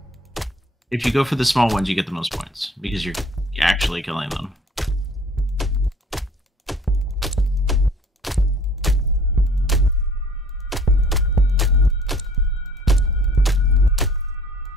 If you go for the small ones, you get the most points because you're actually killing them.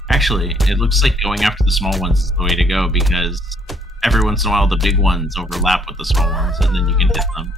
actually, it looks like going after the small ones is the way to go because every once in a while the big ones overlap with the small ones, and then you can hit them.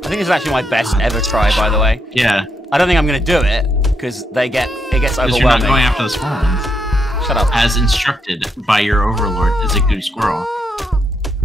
I think this is actually my best ever try, by the way. Yeah, I don't think I'm gonna do it because they get it gets because you're not going after the small ones. Shut up, As instructed by your overlord, Izaku Squirrel,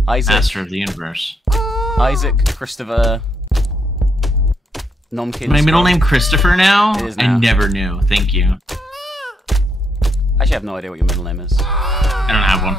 Isaac. master of the universe. Isaac Christopher My middle name Christopher now? Is I never knew. Thank you. I actually have no idea what your middle name is. I don't have one.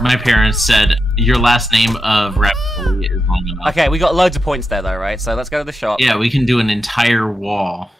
My parents said your last name of Ravioli is long enough. Okay, we got loads of points there though, right? So let's go to the shop. Yeah, we can do an entire wall.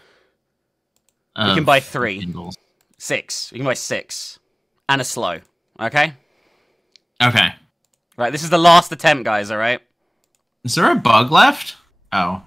We can buy three. Six. We can buy six. And a slow. Okay? Okay. Right, this is the last attempt, guys, alright? Is there a bug left? Oh.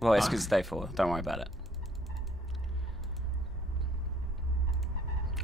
Well, it's because it's day four. Don't worry about it.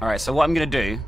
Alright, so what I'm gonna do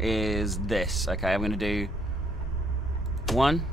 is this, okay? I'm gonna do one,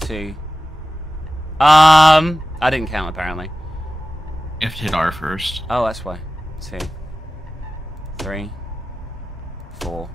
two. Um, I didn't count apparently. You have to hit R first. Oh, that's why. Two, three, four,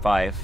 five.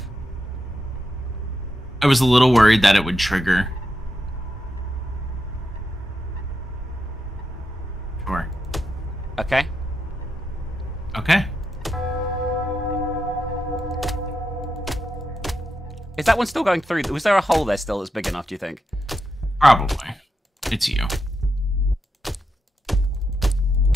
I was a little worried that it would trigger. Sure. Okay. Okay. Is that one still going through? Was there a hole there still that's big enough? Do you think? Probably. It's you.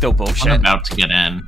This is still I'm bullshit. about to get in.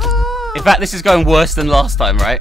Ah. In fact, this is going worse than last time, right?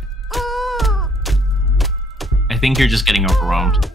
I think you're just getting overwhelmed.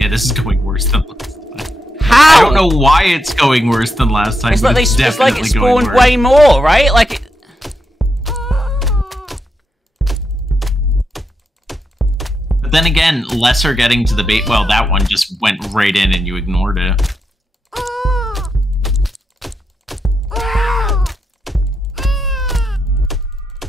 Yeah, this is going worse than last time. How? I don't know why it's going worse than last time. It's but like they. it's It's like it going spawned way more, right? Like. But then again, lesser getting to the bait. Well, that one just went right in and you ignored it.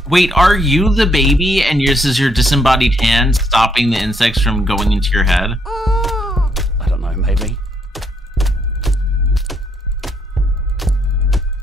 Wait, are you the baby and yours is your disembodied hand stopping the insects from going into your head? I don't know. Maybe.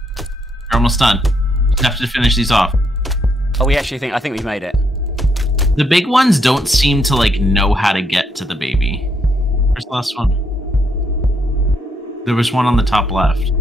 You're almost done. Just have to finish these off. Oh, we actually think. I think we've made it. The big ones don't seem to like know how to get to the baby. Where's the last one? There was one on the top left,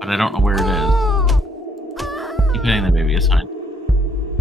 but I don't know where it is. Keep hitting the baby, it's fine.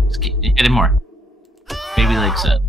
Just keep hit it more. Baby likes it.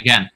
Again,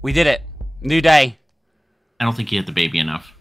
We did it. New day. I don't think you hit the baby enough.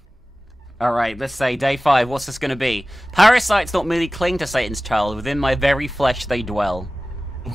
All right, let's say day five. What's this going to be? Parasites not merely cling to Satan's child; within my very flesh they dwell.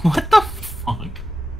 What the fuck?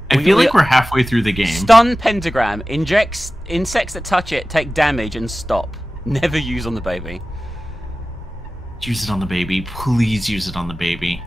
I We- feel we- like we're halfway through the game. Stun pentagram. Injects insects that touch it take damage and stop. Never use on the baby. Use it on the baby. Please use it on the baby.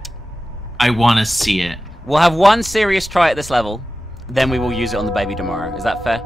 I want to see it. We'll have one serious try at this level, then we will use it on the baby tomorrow. Is that fair?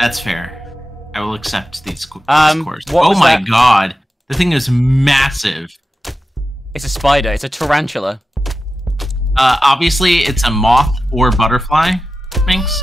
That's fair. I will accept these, Um, course. Oh my that? god. The thing is massive. It's a spider. It's a tarantula. Uh, obviously, it's a moth or butterfly, Minx.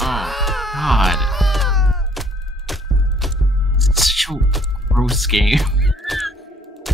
Oh, God. It's such a gross game.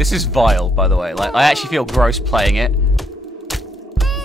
This is vile, by the way. Like, I actually feel gross playing it.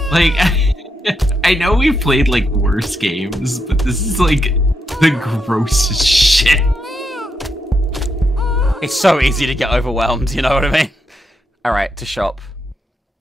Like, I know we've played, like, worse games, but this is, like, the grossest shit. It's so easy to get overwhelmed. You know what I mean? All right, to shop.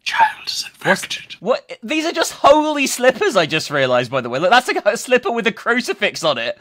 Child is infected. What? These are just holy slippers. I just realized, by the way. Look, that's like a slipper with a crucifix on it.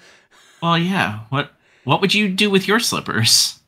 Well, yeah. What What would you do with your slippers?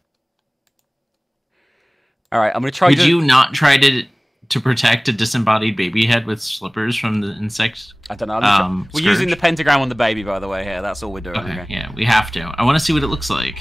All right, I'm gonna try. Would to... you not try to to protect a disembodied baby head with slippers from the insects? I don't know. I'm not sure. Um, We're using the pentagram on the baby, by the way. Here, that's all we're doing. Okay, Okay. yeah, we have to. I want to see what it looks like.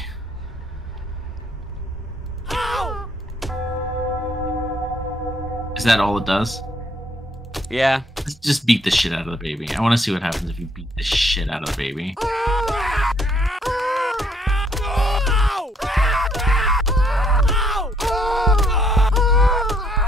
Is that all it does? Yeah. Let's just beat the shit out of the baby. I want to see what happens if you beat the shit out of the baby.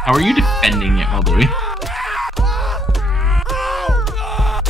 How are you defending it, Mulderly?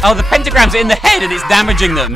Oh, the pentagram's are in the head and it's damaging them.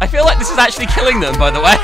I feel like this is actually killing them, by the way.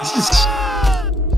This is.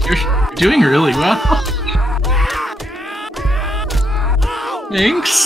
You're doing really well. Thanks.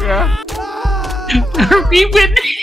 Yeah. Are we winning?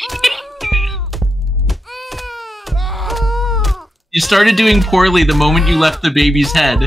You started doing poorly the moment you left the baby's head.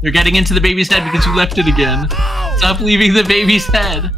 You're getting into the baby's head because you left it again. Stop leaving the baby's head.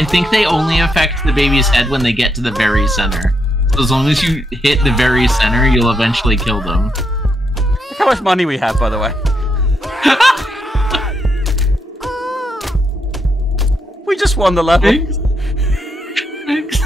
I think they only affect the baby's head when they get to the very center. So as long as you hit the very center, you'll eventually kill them. Look how much money we have, by the way. We just won the level. Thanks. Thanks.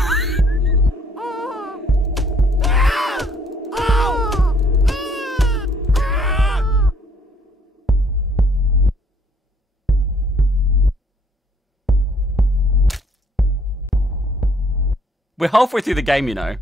We're halfway through the game, you know.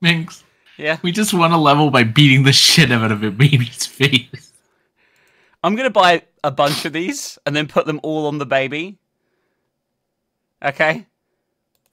Thanks. Yeah. We just won a level by beating the shit out of a baby's face. I'm gonna buy a bunch of these and then put them all on the baby. Okay?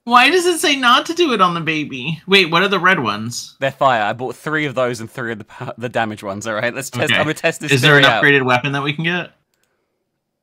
Why does it say not to do it on the baby? Wait, what are the red ones? They're fire. I bought three of those and three of the the damage ones. All right, let's test. Okay. I'm gonna test this. Is there an theory out upgraded weapon that we can get?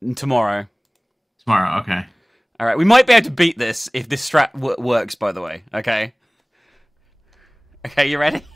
Mm, tomorrow? Tomorrow, okay. All right, we might be able to beat this if this strat w- works. By the way, okay. Okay, you ready?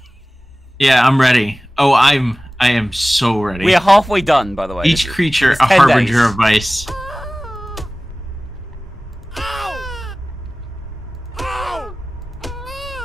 Yeah, I'm ready. Oh, I'm I am so ready. We are halfway done. By the way, Each creature a harbinger days. of vice.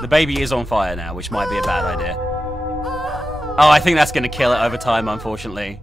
The baby is on fire now, which might be a bad idea. Oh, I think that's gonna kill it over time. Unfortunately,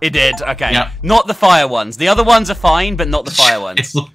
it did. Okay, Yep. not the fire ones. The other ones are fine, but not the fire ones. Look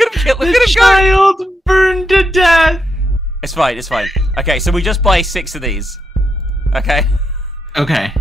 at him! kill- Look the at him go! child burned to death. It's fine. It's fine. Okay, so we just buy six of these. Okay. Okay.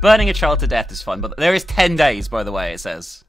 Burning a child to death is fun, but there is 10 days, by the way, it says.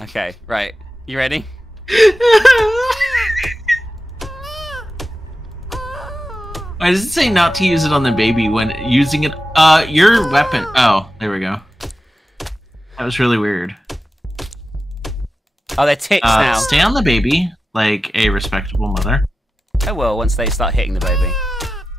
Okay, right. You ready? Why does it say not to use it on the baby when using it? Uh, your weapon. Oh, there we go. That was really weird. Oh, they're ticks Uh, now. stay on the baby like a respectable mother. Oh, well, once they start hitting the baby.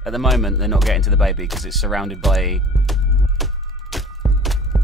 At the moment, they're not getting to the baby because it's surrounded by.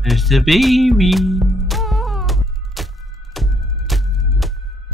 There's the baby.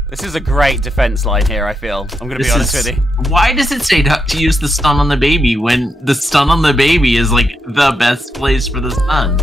This is a great defense line here, I feel. I'm going to be honest is- with you. Why does it say not to use the stun on the baby when the stun on the baby is like the best place for the stun?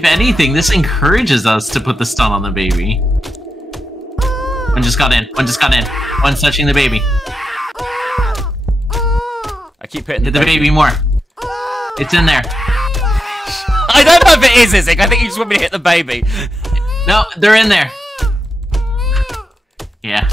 If anything, this encourages us to put the stun on the baby. One just got in. One just got in. One's touching the baby. I keep hitting Hit the baby more. It's in there. I don't know if it is Izzy. I think you just want me to hit the baby. No, they're in there. Yeah.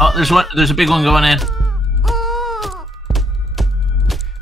Oh, there's one. There's a big one going in.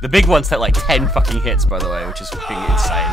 The big ones take like 10 fucking hits, by the way, which is fucking insane.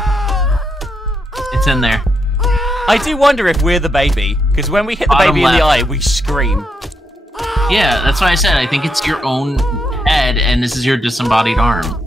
It's in there. I do wonder if we're the baby, because when we hit the Bottom baby in the eye, we scream. Yeah, that's why I said I think it's your own head, and this is your disembodied arm.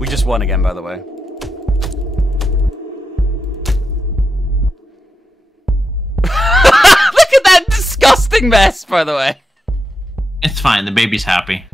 We just won again, by the way. Mess, by the way. It's fine. The baby's happy.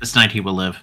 This night he will live.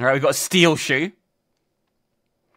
All right, we've got a steel shoe.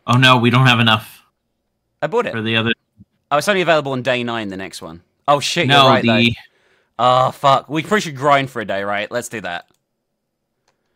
Oh no, we don't have enough I bought it. for the other. Oh, it's only available on day nine. The next one. Oh shit! No, you're right. the Though. Oh fuck. We probably should grind for a day, right? Let's do that.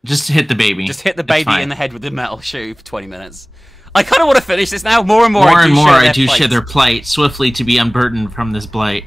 just hit the baby. Just hit the baby in the head with the metal shoe for 20 minutes. I kind of want to finish this now. More and more. More I do and more, I do plight. share their plight swiftly to be unburdened from this blight.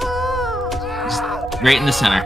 Just right in the center.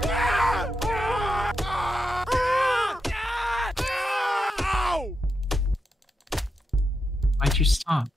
Why'd you stop?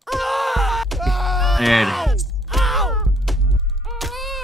There it is.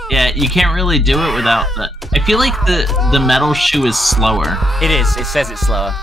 Yeah, you can't really do it without the. I feel like the the metal shoe is slower. It is. It says it's slower.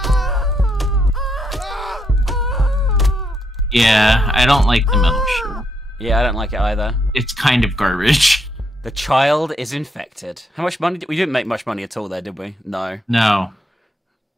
Yeah, I don't like the metal shoe. Yeah, I don't like it either. It's kind of garbage. The child is infected. How much money? Did, we didn't make much money at all there, did we? No. No.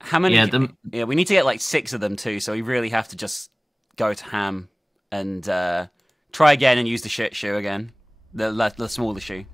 How many? Yeah, them- yeah, we need to get like six of them too. So we really have to just go to ham and uh, try again and use the shit shoe again. The le- the smaller shoe.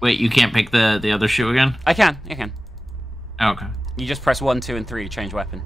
Wait, you can't pick the the other shoe again? I can. I can. Okay. You just press one, two, and three to change weapon.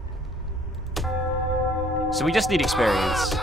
So we just need experience.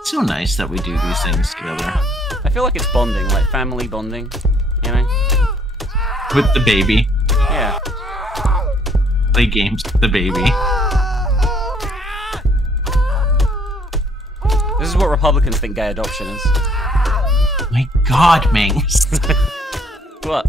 It's so nice that we do these things together. I feel like it's bonding, like family bonding. You know? With the baby. Yeah. Play games with the baby. This is what Republicans think gay adoption is. My god, Mangs. What?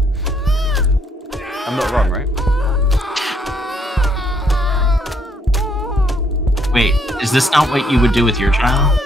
I'm not wrong, right? Wait, is this not what you would do with your child?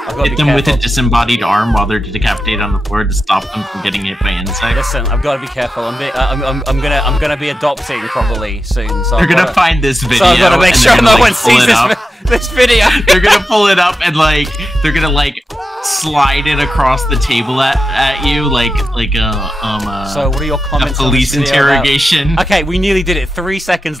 I've got to Hit them with a disembodied arm while they're decapitated on the floor to stop them from getting hit by insects? Listen, I've got to be careful. I'm, be, uh, I'm, I'm, I'm gonna I'm gonna be adopting probably soon. So They're I've gonna gotta, find this video. So I've got to make sure no gonna, one sees this this video. they're gonna pull it up and like they're gonna like slide it across the table at, at you like like a um uh, so what are your comments? on police video about- interrogation. Okay, we nearly did it. Three seconds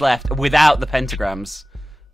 left without the pentagrams.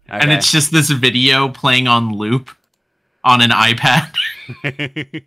Okay. and it's just this video playing on loop on an iPad.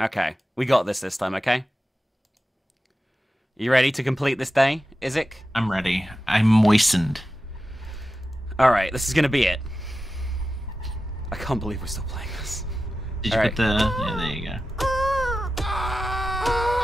okay, we got this this time. Okay. You ready to complete this day, Isaac? I'm ready. I'm moistened. All right, this is gonna be it. I can't believe we're still playing this. Did you All put the? Yeah, there you go.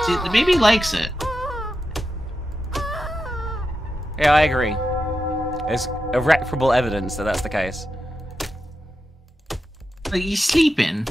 See, the baby likes it. Yeah, I agree. There's irreparable evidence that that's the case. Like he's sleeping.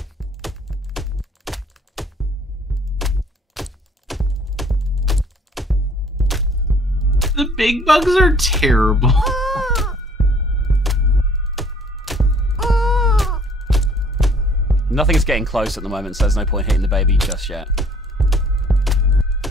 The big bugs are terrible. Nothing's getting close at the moment, so there's no point hitting the baby just yet.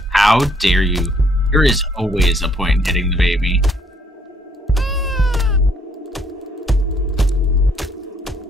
How dare you? There is always a point in hitting the baby.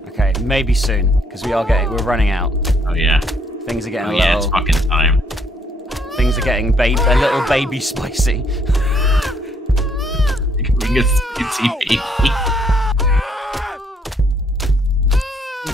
Okay, maybe soon, because we are getting, we're running out. Oh yeah. Things are getting Oh a yeah, it's fucking time. things are getting ba- a little baby spicy. A spicy baby.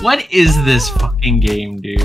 What is this fucking game, dude?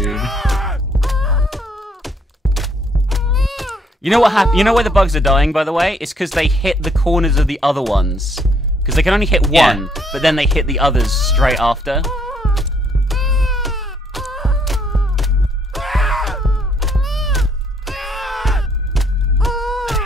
You know what happened? You know why the bugs are dying, by the way? It's because they hit the corners of the other ones. Because they can only hit Yeah. one, but then they hit the others straight after.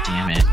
Damn it.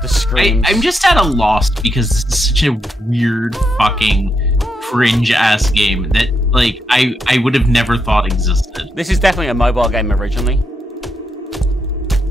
The I, screams. I'm just at a loss because this is such a weird fucking cringe ass game that like I I would have never thought existed. This is definitely a mobile game originally.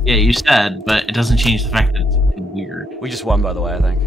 Yeah, you said, but it doesn't change the fact that it's weird. We just won, by the way, I think.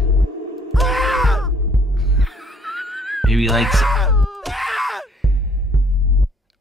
Maybe like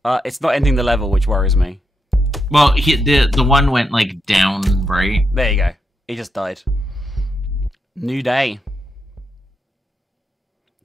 Uh, it's not ending the level, which worries me. well, he, the the one went like down, right? There you go. He just died. New day.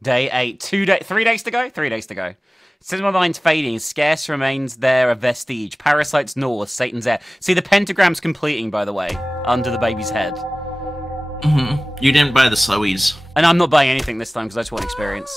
Day eight. Two day. Three days to go. Three days to go. Cinema mind's fading. Scarce remains there a vestige. Parasites north. Satan's heir. See the pentagram's completing, by the way, under the baby's head. hmm You didn't buy the slowies. And I'm not buying anything this time because I just want experience.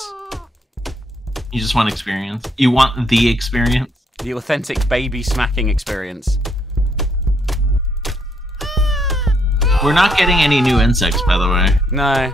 You just want experience. You want the experience. The authentic baby smacking experience. We're not getting any new insects, by the way. No.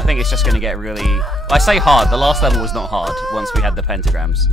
I think it's just going to get really... I say hard. The last level was not hard once we had the pentagrams.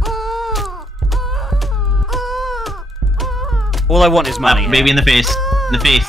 All I want is money. Baby in the face. In the face.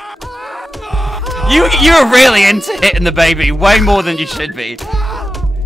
You you're really into hitting the baby way more than you should be.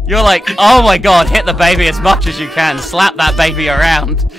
You're like, oh my god, hit the baby as much as you can. Slap that baby around.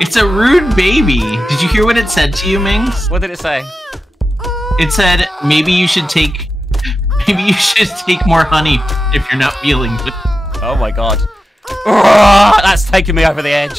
It's a rude baby. Did you hear what it said to you, Mings? What did it say? It said maybe you should take maybe you should take more honey if you're not feeling good. Oh my god. Ugh, that's taking me over the edge.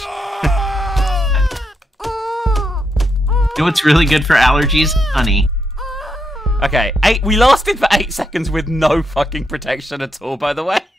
You know what's really good for allergies? Honey. Okay, eight. We lasted for eight seconds with no fucking protection at all. By the way.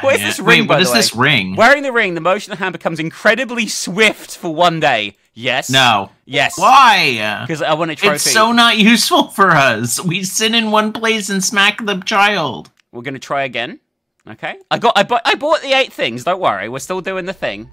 What is Yeah. this ring? Wait, by what the is way? this ring? Wearing the ring, the motion of the hand becomes incredibly swift for one day. Yes. No. Yes. Why? Because I want a trophy. It's so not useful for us. We sit in one place and smack the child. We're gonna try again. Okay. I got. I bought. I bought the eight things. Don't worry. We're still doing the thing.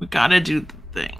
We gotta do the thing.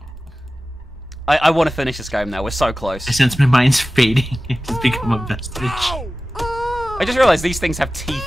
I, I want to finish this game now. We're so close. I sense my mind's fading. It has become a vestige. I just realized these things have teeth.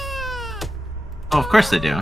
Oh, of course they do.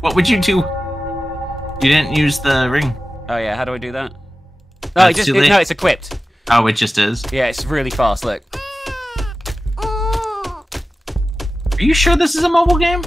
What would you do? You didn't use the ring. Oh yeah. How do I do that? Oh, no, it just it- no. It's equipped. Oh, it just is. Yeah, it's really fast. Look. Are you sure this is a mobile game?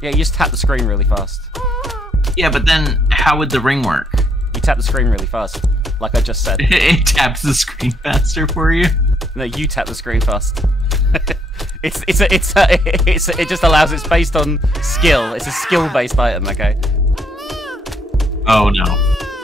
Yeah, you just tap the screen really fast. Yeah, but then how would the ring work? You tap the screen really fast, like I just said. it taps the screen faster for you. No, you tap the screen fast. it's it's a, it's a, it's a, it just allows it's based on skill. It's a skill based item. Okay. Oh no.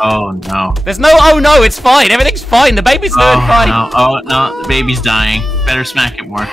Oh no. There's no oh no, it's fine. Everything's fine. The baby's doing Oh fine. no. Oh no. The baby's dying. Better smack it more.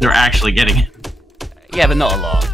They're actually getting it. Yeah, but not a lot.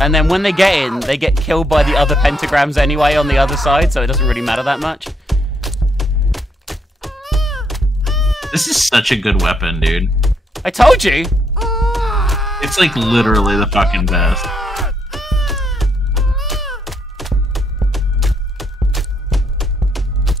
And then when they get in, they get killed by the other pentagrams anyway on the other side, so it doesn't really matter that much. This is such a good weapon, dude. I told you. It's like literally the fucking best.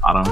Bottom.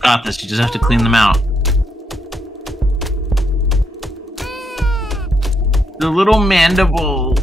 Got this. You just have to clean them out. The little mandibles.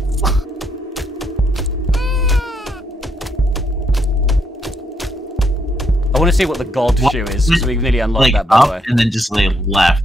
Want to see what the god What? shoe is, because we've nearly unlocked Like that by the way. and then just lay left.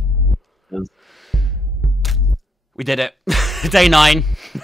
We did it. Day nine.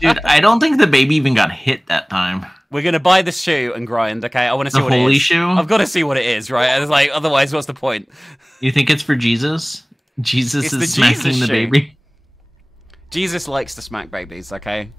Dude, I don't think the baby even got hit that time. We're gonna buy the shoe and grind. Okay, I want to see The what it holy is. shoe? I've got to see what it is, right? And it's like, otherwise, what's the point? You think it's for Jesus? Jesus It's is the smacking Jesus the shoe. baby. Jesus likes to smack babies. Okay.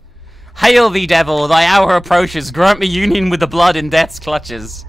Hail thee, devil! Thy hour approaches. Grant me union with the blood in death's clutches.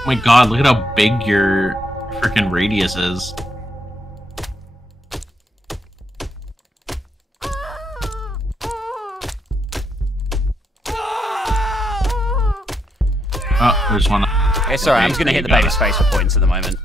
Oh my god, look at how big your freaking radius is. Oh, there's one. Hey, sorry, I'm just gonna hit the baby's face for points at the moment.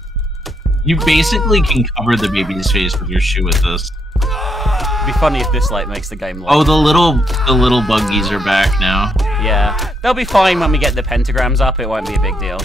You basically can cover the baby's face with your shoe with this. It'd be funny if this light makes the game. Oh, like, Oh, the little the little buggies are back now. yeah, they'll be fine when we get the pentagrams up. It won't be a big deal.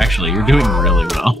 Actually, you're doing really well.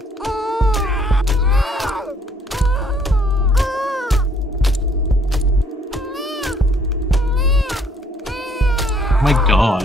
Oh my god.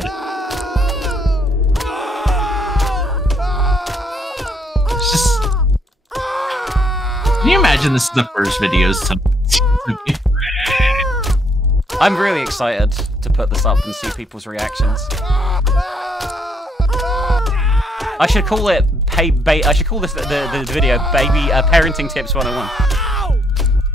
It's just. Can you imagine this is the first videos to. I'm really excited to put this up and see people's reactions. I should call it pay ba- I should call this the, the, the video baby uh, parenting tips 101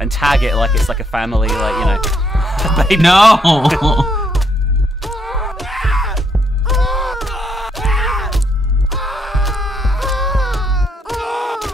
and tag it like it's like a family like you know baby no!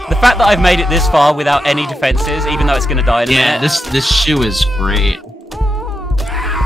The fact that I've made it this far without any defenses, even though it's gonna die in a Yeah, minute, this this shoe is great.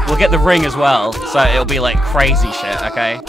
we'll get the ring as well, so it'll be like crazy shit. Okay.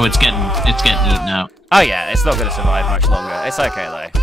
Oh, it's getting it's getting eaten up. Oh yeah, it's not gonna survive much longer. It's okay though.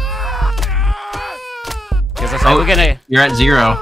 Because I say Oh. we're gonna. You're at zero.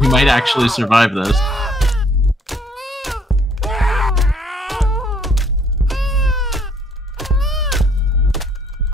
You might actually survive this.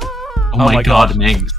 Oh, oh my, my god, God. Migs.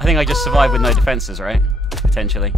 I think I just survived with no defenses, right? Potentially.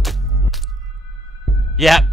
Yeah.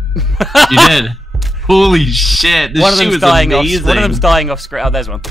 You did. Holy shit, this one of them's dying amazing. off. One of them's dying off screen. Oh, there's one.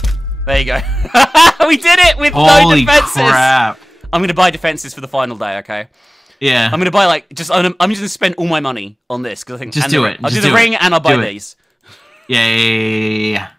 There you go. we did it with Holy no defenses. crap. I'm gonna buy defenses for the final day. Okay. Yeah. I'm gonna buy like just. I'm, I'm just gonna spend all my money on this because I think. Just do the, it. I'll Just do the do it. ring and I'll buy these. Yeah, yeah, yeah, yeah, yeah.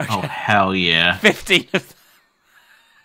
Oh, hell yeah. Fifteen of.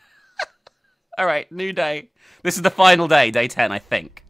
all right, new day. This is the final day, day ten, I think.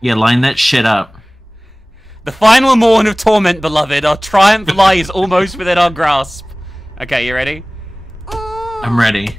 Yeah, line that shit up. The final morn of torment, beloved. Our triumph lies almost within our grasp. Okay, you ready? I'm ready.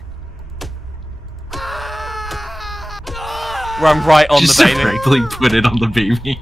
Run right on Just the baby. directly put it on the baby.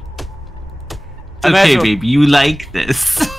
Okay, well- baby, you like this.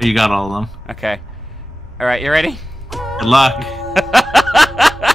you got all of them. Okay. All right, you ready? Good luck.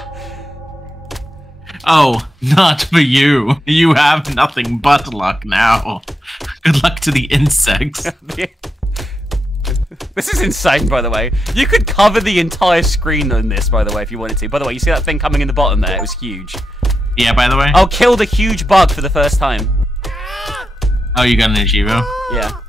oh, not for you. You have nothing but luck now. Good luck to the insects. this is insane, by the way. You could cover the entire screen on this, by the way, if you wanted to. By the way, you see that thing coming in the bottom there? It was huge. Yeah, by the way. Oh, I'll kill the huge bug for the first time. Oh, you got an Achivo? Yeah.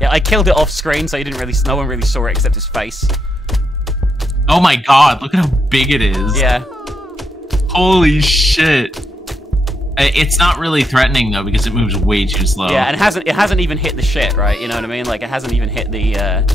Yeah, I killed it off screen, so you didn't really, no one really saw it except his face. Oh my god, look at how big it is. Yeah. Holy shit. It's not really threatening though because it moves way too slow. Yeah, and it hasn't, it hasn't even hit the shit, right? You know what I mean? Like, it hasn't even hit the, uh...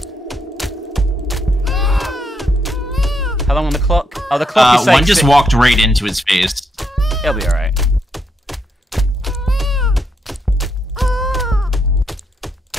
How long on the clock? Oh, the clock uh, is one just walked right into his face. It'll be alright.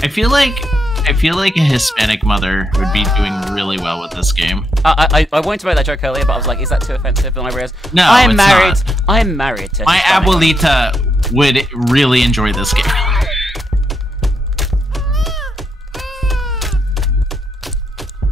I feel like I feel like a Hispanic mother would be doing really well with this game. I, I, I wanted to make that joke earlier, but I was like, is that too offensive? And I realized, No, I'm it's married. not. I'm married to My Hispanic. abuelita would really enjoy this game.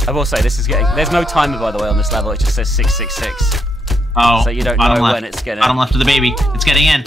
I will say this is getting. There's no timer by the way on this level. It just says six six six. Oh, So you don't know left. when it's gonna- Bottom left of the baby. It's getting in.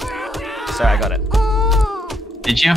Sorry, I got it. Did you?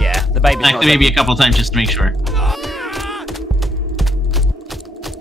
Yeah, the baby's not. the baby a couple times just to make sure.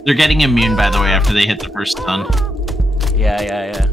They're getting immune, by the way, after they hit the first stun. Yeah, yeah, yeah.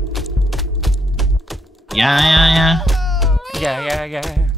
Yeah, yeah, yeah. Yeah, yeah, yeah.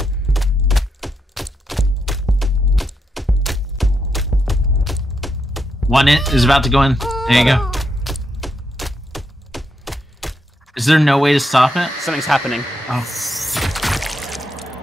One it is about to go in. There you go. Is there no way to stop it? Something's happening. Oh.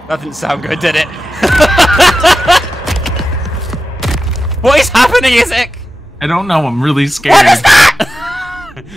That didn't sound good, did it? what is happening, Isaac? I don't know. I'm really scared. What is that?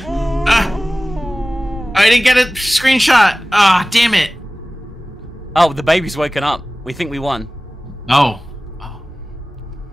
Ah. I didn't get a screenshot. Ah, damn it. oh, the baby's woken up. We think we won. Oh. oh.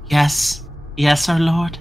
Yes. Yes, our lord.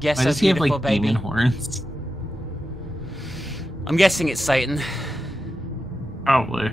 Yes, Why does he have like baby. demon horns? I'm guessing it's Satan. Probably.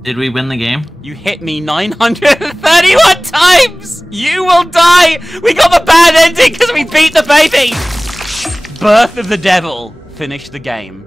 Did we win the game? You hit me 931 times! You will die! We got the bad ending because we beat the baby! Birth of the Devil finished the game.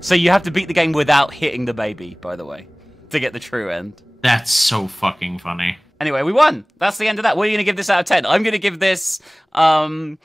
So you have to beat the game without hitting the baby, by the way, to get the true end. That's so fucking funny. Anyway, we won. That's the end of that. What are you going to give this out of 10? I'm going to give this, um,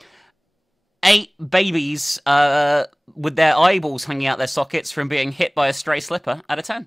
eight babies, uh, with their eyeballs hanging out their sockets from being hit by a stray slipper out of 10.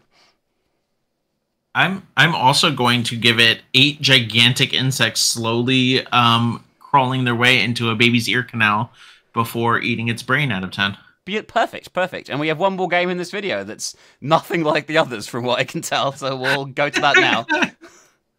I'm I'm also going to give it eight gigantic insects slowly um crawling their way into a baby's ear canal before eating its brain out of ten. Be perfect, perfect. And we have one more game in this video that's nothing like the others from what I can tell, so we'll go to that now.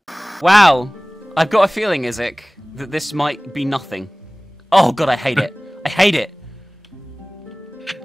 wow. I've got a feeling, Isaac, that this might be nothing. Oh god, I hate it. I hate it.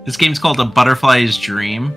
This game's called A Butterfly's Dream.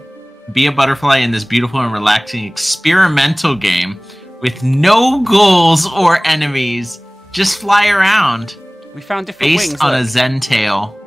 Be a butterfly in this beautiful and relaxing experimental game with no goals or enemies. Just fly around. We found different Based wings. on a. Zen tale.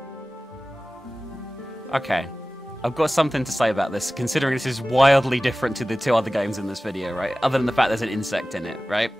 Okay. I've got something to say about this, considering this is wildly different to the two other games in this video, right? Other than the fact there's an insect in it, right?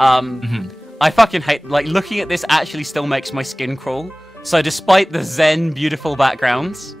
Um, Mhm. I fucking hate, like, looking at this actually still makes my skin crawl. So despite the zen, beautiful backgrounds,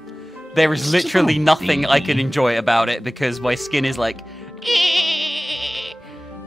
there is literally nothing I can enjoy about it because my skin is like...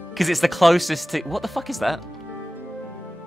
Because it's the closest to... What the fuck is that?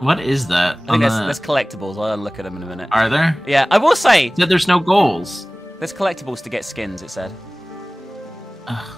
What is that? I think there's, the- there's collectibles. I'll look at them in a minute. Are there? Yeah, I will say, Said there's no goals. there's collectibles to get skins, it said. Ugh.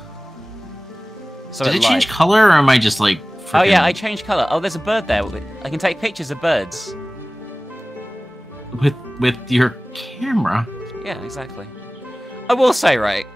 So Did it lied. change color, or am I just like? Oh yeah, I changed color. Oh, there's a bird there. I can take pictures of birds. With with your camera. Yeah, exactly. I will say, right?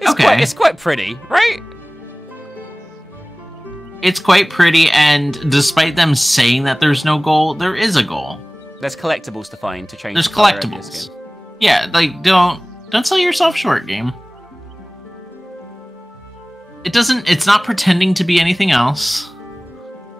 It's Okay. quite, it's quite pretty, right? It's quite pretty, and despite them saying that there's no goal, there is a goal. There's collectibles to find to change. There's the color of your collectibles. Yeah, like don't don't sell yourself short, game. It doesn't. It's not pretending to be anything else.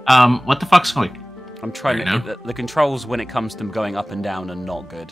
Um, what the fuck's going? I'm trying to. The, the controls when it comes to going up and down are not good.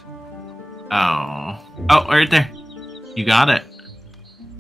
Oh, oh, right there. You got it.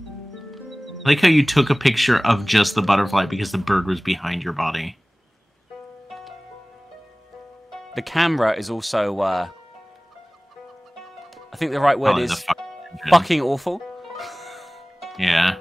I like how you took a picture of just the butterfly because the bird was behind your body. The camera is also. uh I think the right word Probably is fucking fucking awful. Yeah.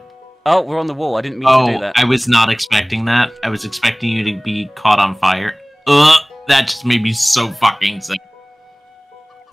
Oh, we're on the wall. I didn't mean to do Oh, that. I was not expecting that. I was expecting you to be caught on fire. Ugh, that just made me so fucking sick.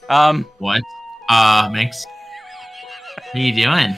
Um, What? Uh, Minx? What are you doing?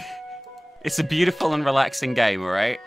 it's a beautiful and relaxing game, all right?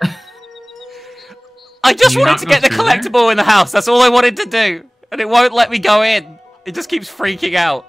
I just you wanted to get the through there? collectible in the house. That's all I wanted to do, and it won't let me go in. It just keeps freaking out.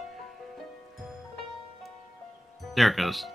There it goes.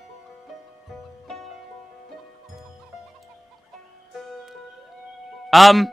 Um,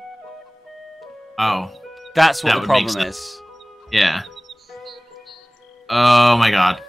Oh, that's what That the problem is. yeah. Oh my god.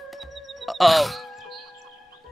Uh, oh.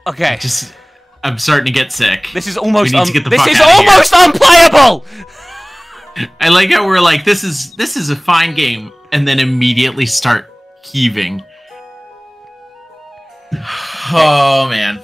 Okay. Just, I'm starting to get sick. This is almost need to get the this fuck is almost unplayable. I like how we're like, this is this is a fine game, and then immediately start heaving. Oh man.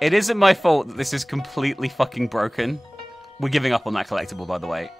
It isn't my fault that this is completely fucking broken. We're giving up on that collectible, by the way.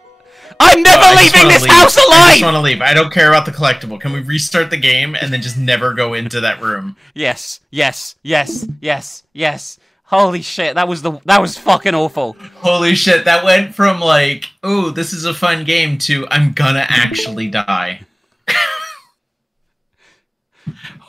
I'm never leaving this leave. house alive. I just want to leave. I don't care about the collectible. Can we restart the game and then just never go into that room? Yes, yes, yes, yes, yes. Holy shit, that was the that was fucking awful. Holy shit, that went from like, oh, this is a fun game to I'm gonna actually die.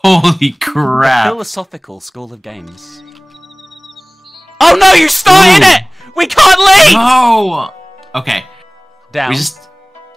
Holy crap. Philosophical School of Games. Oh no, you started Ooh. it! We can't leave! No! Okay, Down. we just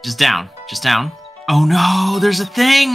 just down. Just down. Oh no, there's a thing!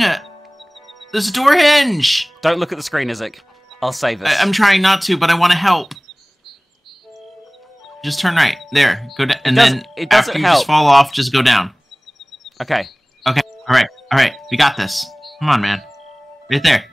There's a door hinge! Don't look at the screen, Isaac. I'll save us. I, I'm trying not to, but I want to help. Just turn right. There. Go down. And then it after you help. just fall off, just go down. Okay. Okay. Alright. Alright. We got this. Come on, man. Right there.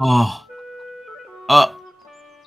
Oh. Oh.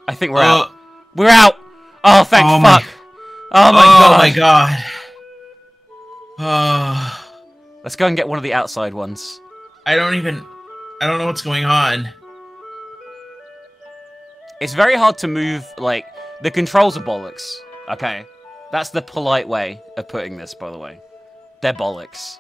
I think we're oh. out. We're out! Oh, thank Oh fuck! Oh my oh god! my god. Oh. Let's go and get one of the outside ones. I don't even. I don't know what's going on. It's very hard to move, like, the controls are bollocks. Okay? That's the polite way of putting this, by the way. They're bollocks.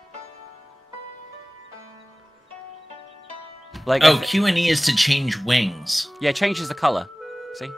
Like, Oh, Q and E is to change wings. yeah, it changes the color. See?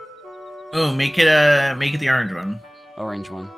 Oh, make it uh make it the orange one. Orange one.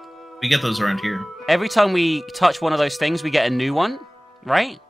We get those around here. Every time we touch one of those things, we get a new one, right?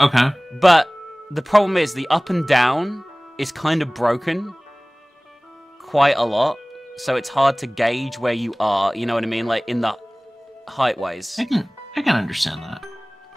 Okay. But the problem is the up and down is kind of broken quite a lot. So it's hard to gauge where you are, you know what I mean? Like in the height ways. I can I can understand that.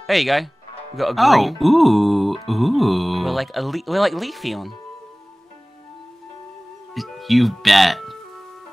There you go. We got a Oh, green. ooh, ooh. We're like a le- we're like Leafeon. you bet.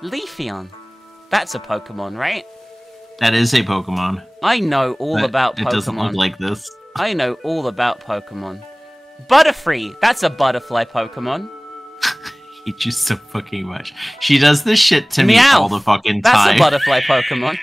Leafeon. That's a Pokemon, right? That is a Pokemon. I know all but about It doesn't Pokemon. look like this. I know all about Pokemon. Butterfree. That's a butterfly Pokemon. hate you so fucking much. She does this shit to me all the fucking That's time. That's a butterfly Pokemon.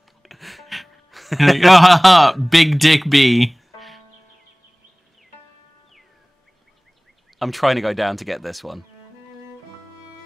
like, oh, ha, ha, big dick B. I'm trying to go down to get this one.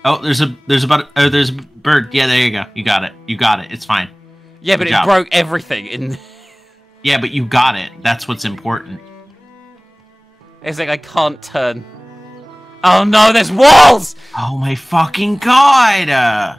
Oh, there's a there's a but oh there's a bird. Yeah, there you go. You got it. You got it. It's fine. Yeah, but Good it broke everything. In Yeah, but you got it. That's what's important. it's like I can't turn. Oh no, there's walls. Oh my fucking god! Uh,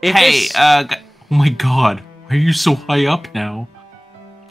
If hey, this- uh, oh my god, why are you so high up now?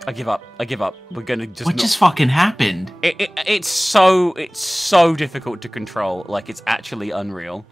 I give up. I give up. We're gonna just. what not- just fucking happened? It, it, it's so it's so difficult to control. Like it's actually unreal.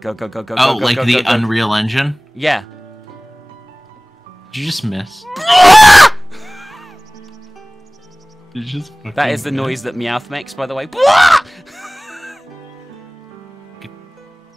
Go go go go Oh, go go like go, the go, go. Unreal Engine? Yeah. Did you just miss? Did you just That fucking is the miss? noise that Meowth makes, by the way.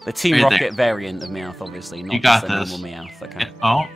the Team Right Rocket there. variant of Meowth, obviously, not You got just the this. normal Meowth. Okay. Yeah, Oh,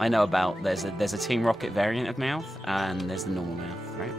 I know about there's a there's a Team Rocket variant of Meowth, and there's the normal Meowth, right?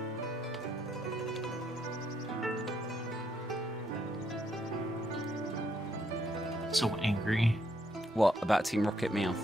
so angry. What about Team Rocket Meowth?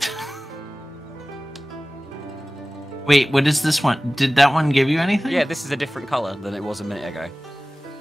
Wait, what is this one? Did that one give you anything? Yeah, this is a different color than it was a minute ago.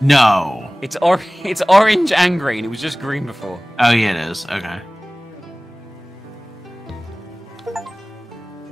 No. It's or it's orange and green. It was just green before. Oh yeah, it is. Okay.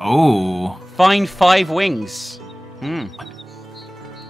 Oh, Find five wings. Hmm.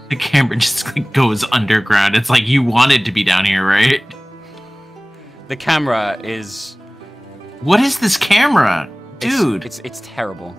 the camera just like goes underground. It's like you wanted to be down here, right? The camera is What is this camera, dude? It's it's terrible.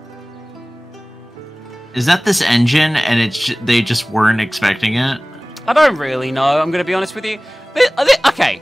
Is that this engine, and it's they just weren't expecting it? I don't really know. I'm going to be honest with you. Th- uh, th- Okay,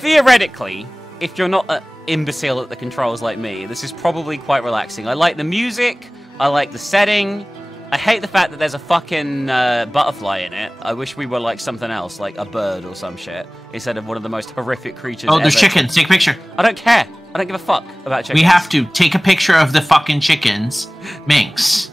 theoretically, if you're not an imbecile at the controls like me, this is probably quite relaxing. I like the music. I like the setting. I hate the fact that there's a fucking uh, butterfly in it. I wish we were like something else, like a bird or some shit, instead of one of the most horrific creatures. Oh, there's chickens. Take a picture. I don't care. I don't give a fuck about chickens. We have to take a picture of the fucking chickens. Minx.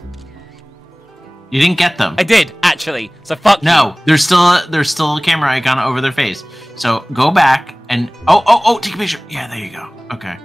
You didn't get them. I did actually. So fuck. you. No, there's still a, there's still a camera icon over their face. So go back and oh oh oh, take a picture. Yeah, there you go. Okay,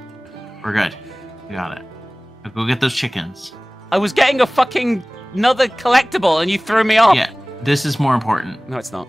we're good. We got it. Go get those chickens. I was getting a fucking another collectible, and you threw me off. Yeah, this is more important. No, it's not.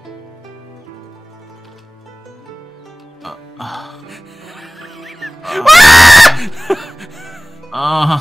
Uh,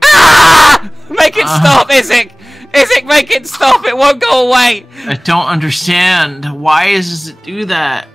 Make it Uh. stop, Isaac! Isaac, make it stop! It won't go away! I don't understand. Why does it do that?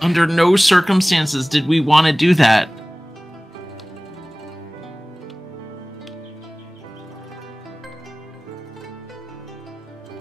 Under no circumstances did we want to do that.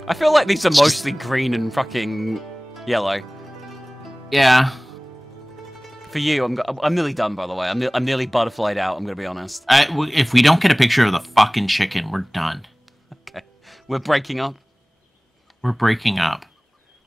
I feel like these are mostly green and fucking yellow. Yeah. For you, I'm, I'm nearly done, by the way. I'm, ne- I'm nearly butterflied out, I'm gonna be honest. I, if we don't get a picture of the fucking chicken, we're done. Okay. We're breaking up. We're breaking up.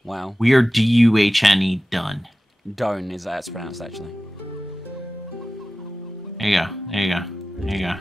Wow. We are D U H N E done. Doan is how it's pronounced, actually. There you go. There you go. There you go.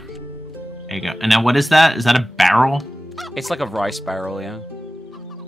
There you go. And now what is that? Is that a barrel? It's like a rice barrel, yeah.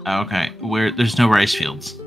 Oh, okay. Where there's no rice fields.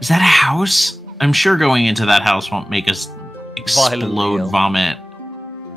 Is that a house? I'm sure going into that house won't make us explode vomit.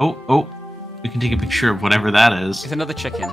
oh, oh. We can take a picture of whatever that is. It's another chicken.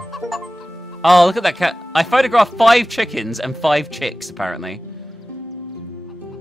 Oh, look at that cat. I photographed five chickens and five chicks, apparently.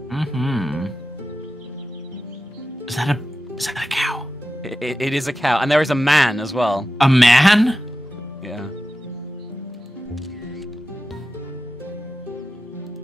Mm-hmm. Is that a is that a cow? It, it, is a cow. And there is a man as well. A man? Yeah.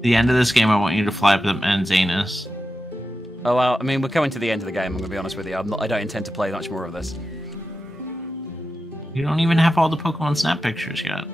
The end of this game, I want you to fly up the man's anus. Oh, well, I mean, we're coming to the end of the game, I'm going to be honest with you. I'm not, I don't intend to play much more of this. You don't even have all the Pokemon Snap pictures yet.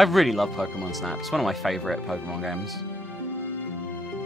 I really love Pokemon Snap. It's one of my favorite Pokemon games.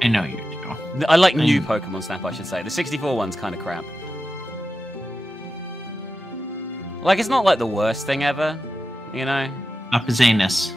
I know you do. I like new Mm. Pokemon Snap, I should say. The 64 one's kind of crap. Like, it's not like the worst thing ever, you know? Up his anus.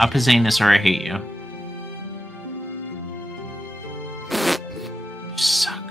Up his anus or I hate you. You suck.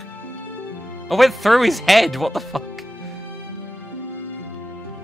I went through his head, what the fuck?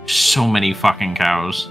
so many fucking cows.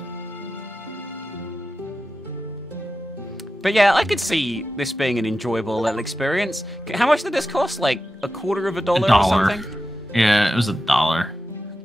But yeah, I could see this being an enjoyable little experience. How much did this cost? Like a quarter of a dollar, A dollar. or something? Yeah, it was a dollar.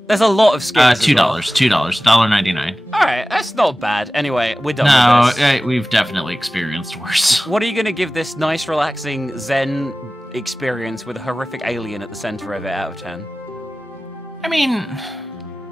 There's a lot of Uh, skins. as two well. dollars. Two dollars. Dollar ninety nine. All right, that's not bad. Anyway, we're done No, with this. uh, we've definitely experienced worse. What are you gonna give this nice, relaxing Zen experience with a horrific alien at the center of it out of ten? I mean,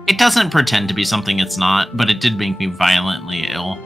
it doesn't pretend to be something it's not, but it did make me violently ill.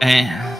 Eh.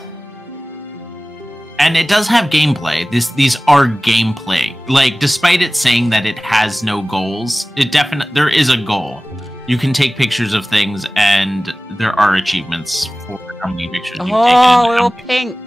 And it does have gameplay. This these are gameplay. Like despite it saying that it has no goals, it definitely there is a goal. You can take pictures of things and there are achievements for how many pictures you've taken. Oh, and little pink.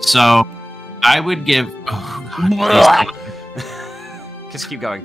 So I would give oh God. Just keep going.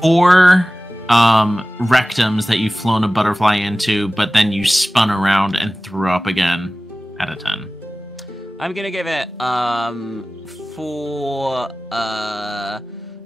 four um rectums that you've flown a butterfly into, but then you spun around and threw up again out of ten. I'm gonna give it um four uh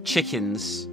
chickens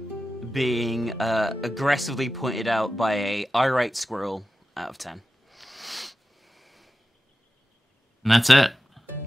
being uh, aggressively pointed out by a irate squirrel out of ten. And that's it.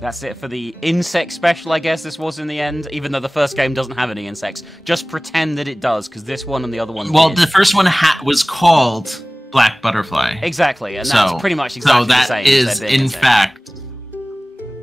That's it for the insect special, I guess this was in the end, even though the first game doesn't have any insects. Just pretend that it does, because this one and the other one Well, did. the first one ha- was called Black Butterfly. Exactly, and so that's pretty much exactly so that the same. is as there being in insects. fact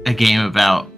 a game about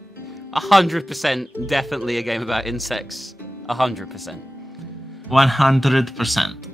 A hundred percent, definitely a game about insects. A hundred percent. one hundred percent.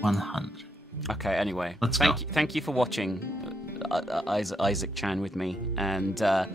One hundred. Okay. Anyway, Let's thank go. you, thank you for watching, Isaac, Isaac Chan with me, and uh,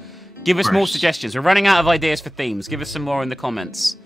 give us more suggestions. We're running out of ideas for themes. Give us some more in the comments.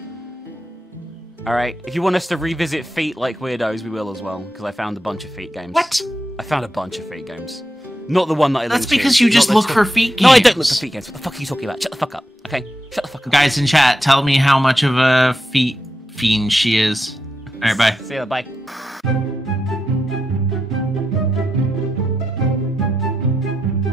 All right. If you want us to revisit feet like weirdos, we will as well, because I found a bunch of feet games. What? I found a bunch of feet games. Not the one that I That's linked to, because you just the look for feet games. No, I don't look for feet games. What the fuck are you talking about? Shut the fuck up. Okay. Shut the fuck up. Guys in chat, tell me how much of a feet fiend she is. All right, bye. See you. Bye.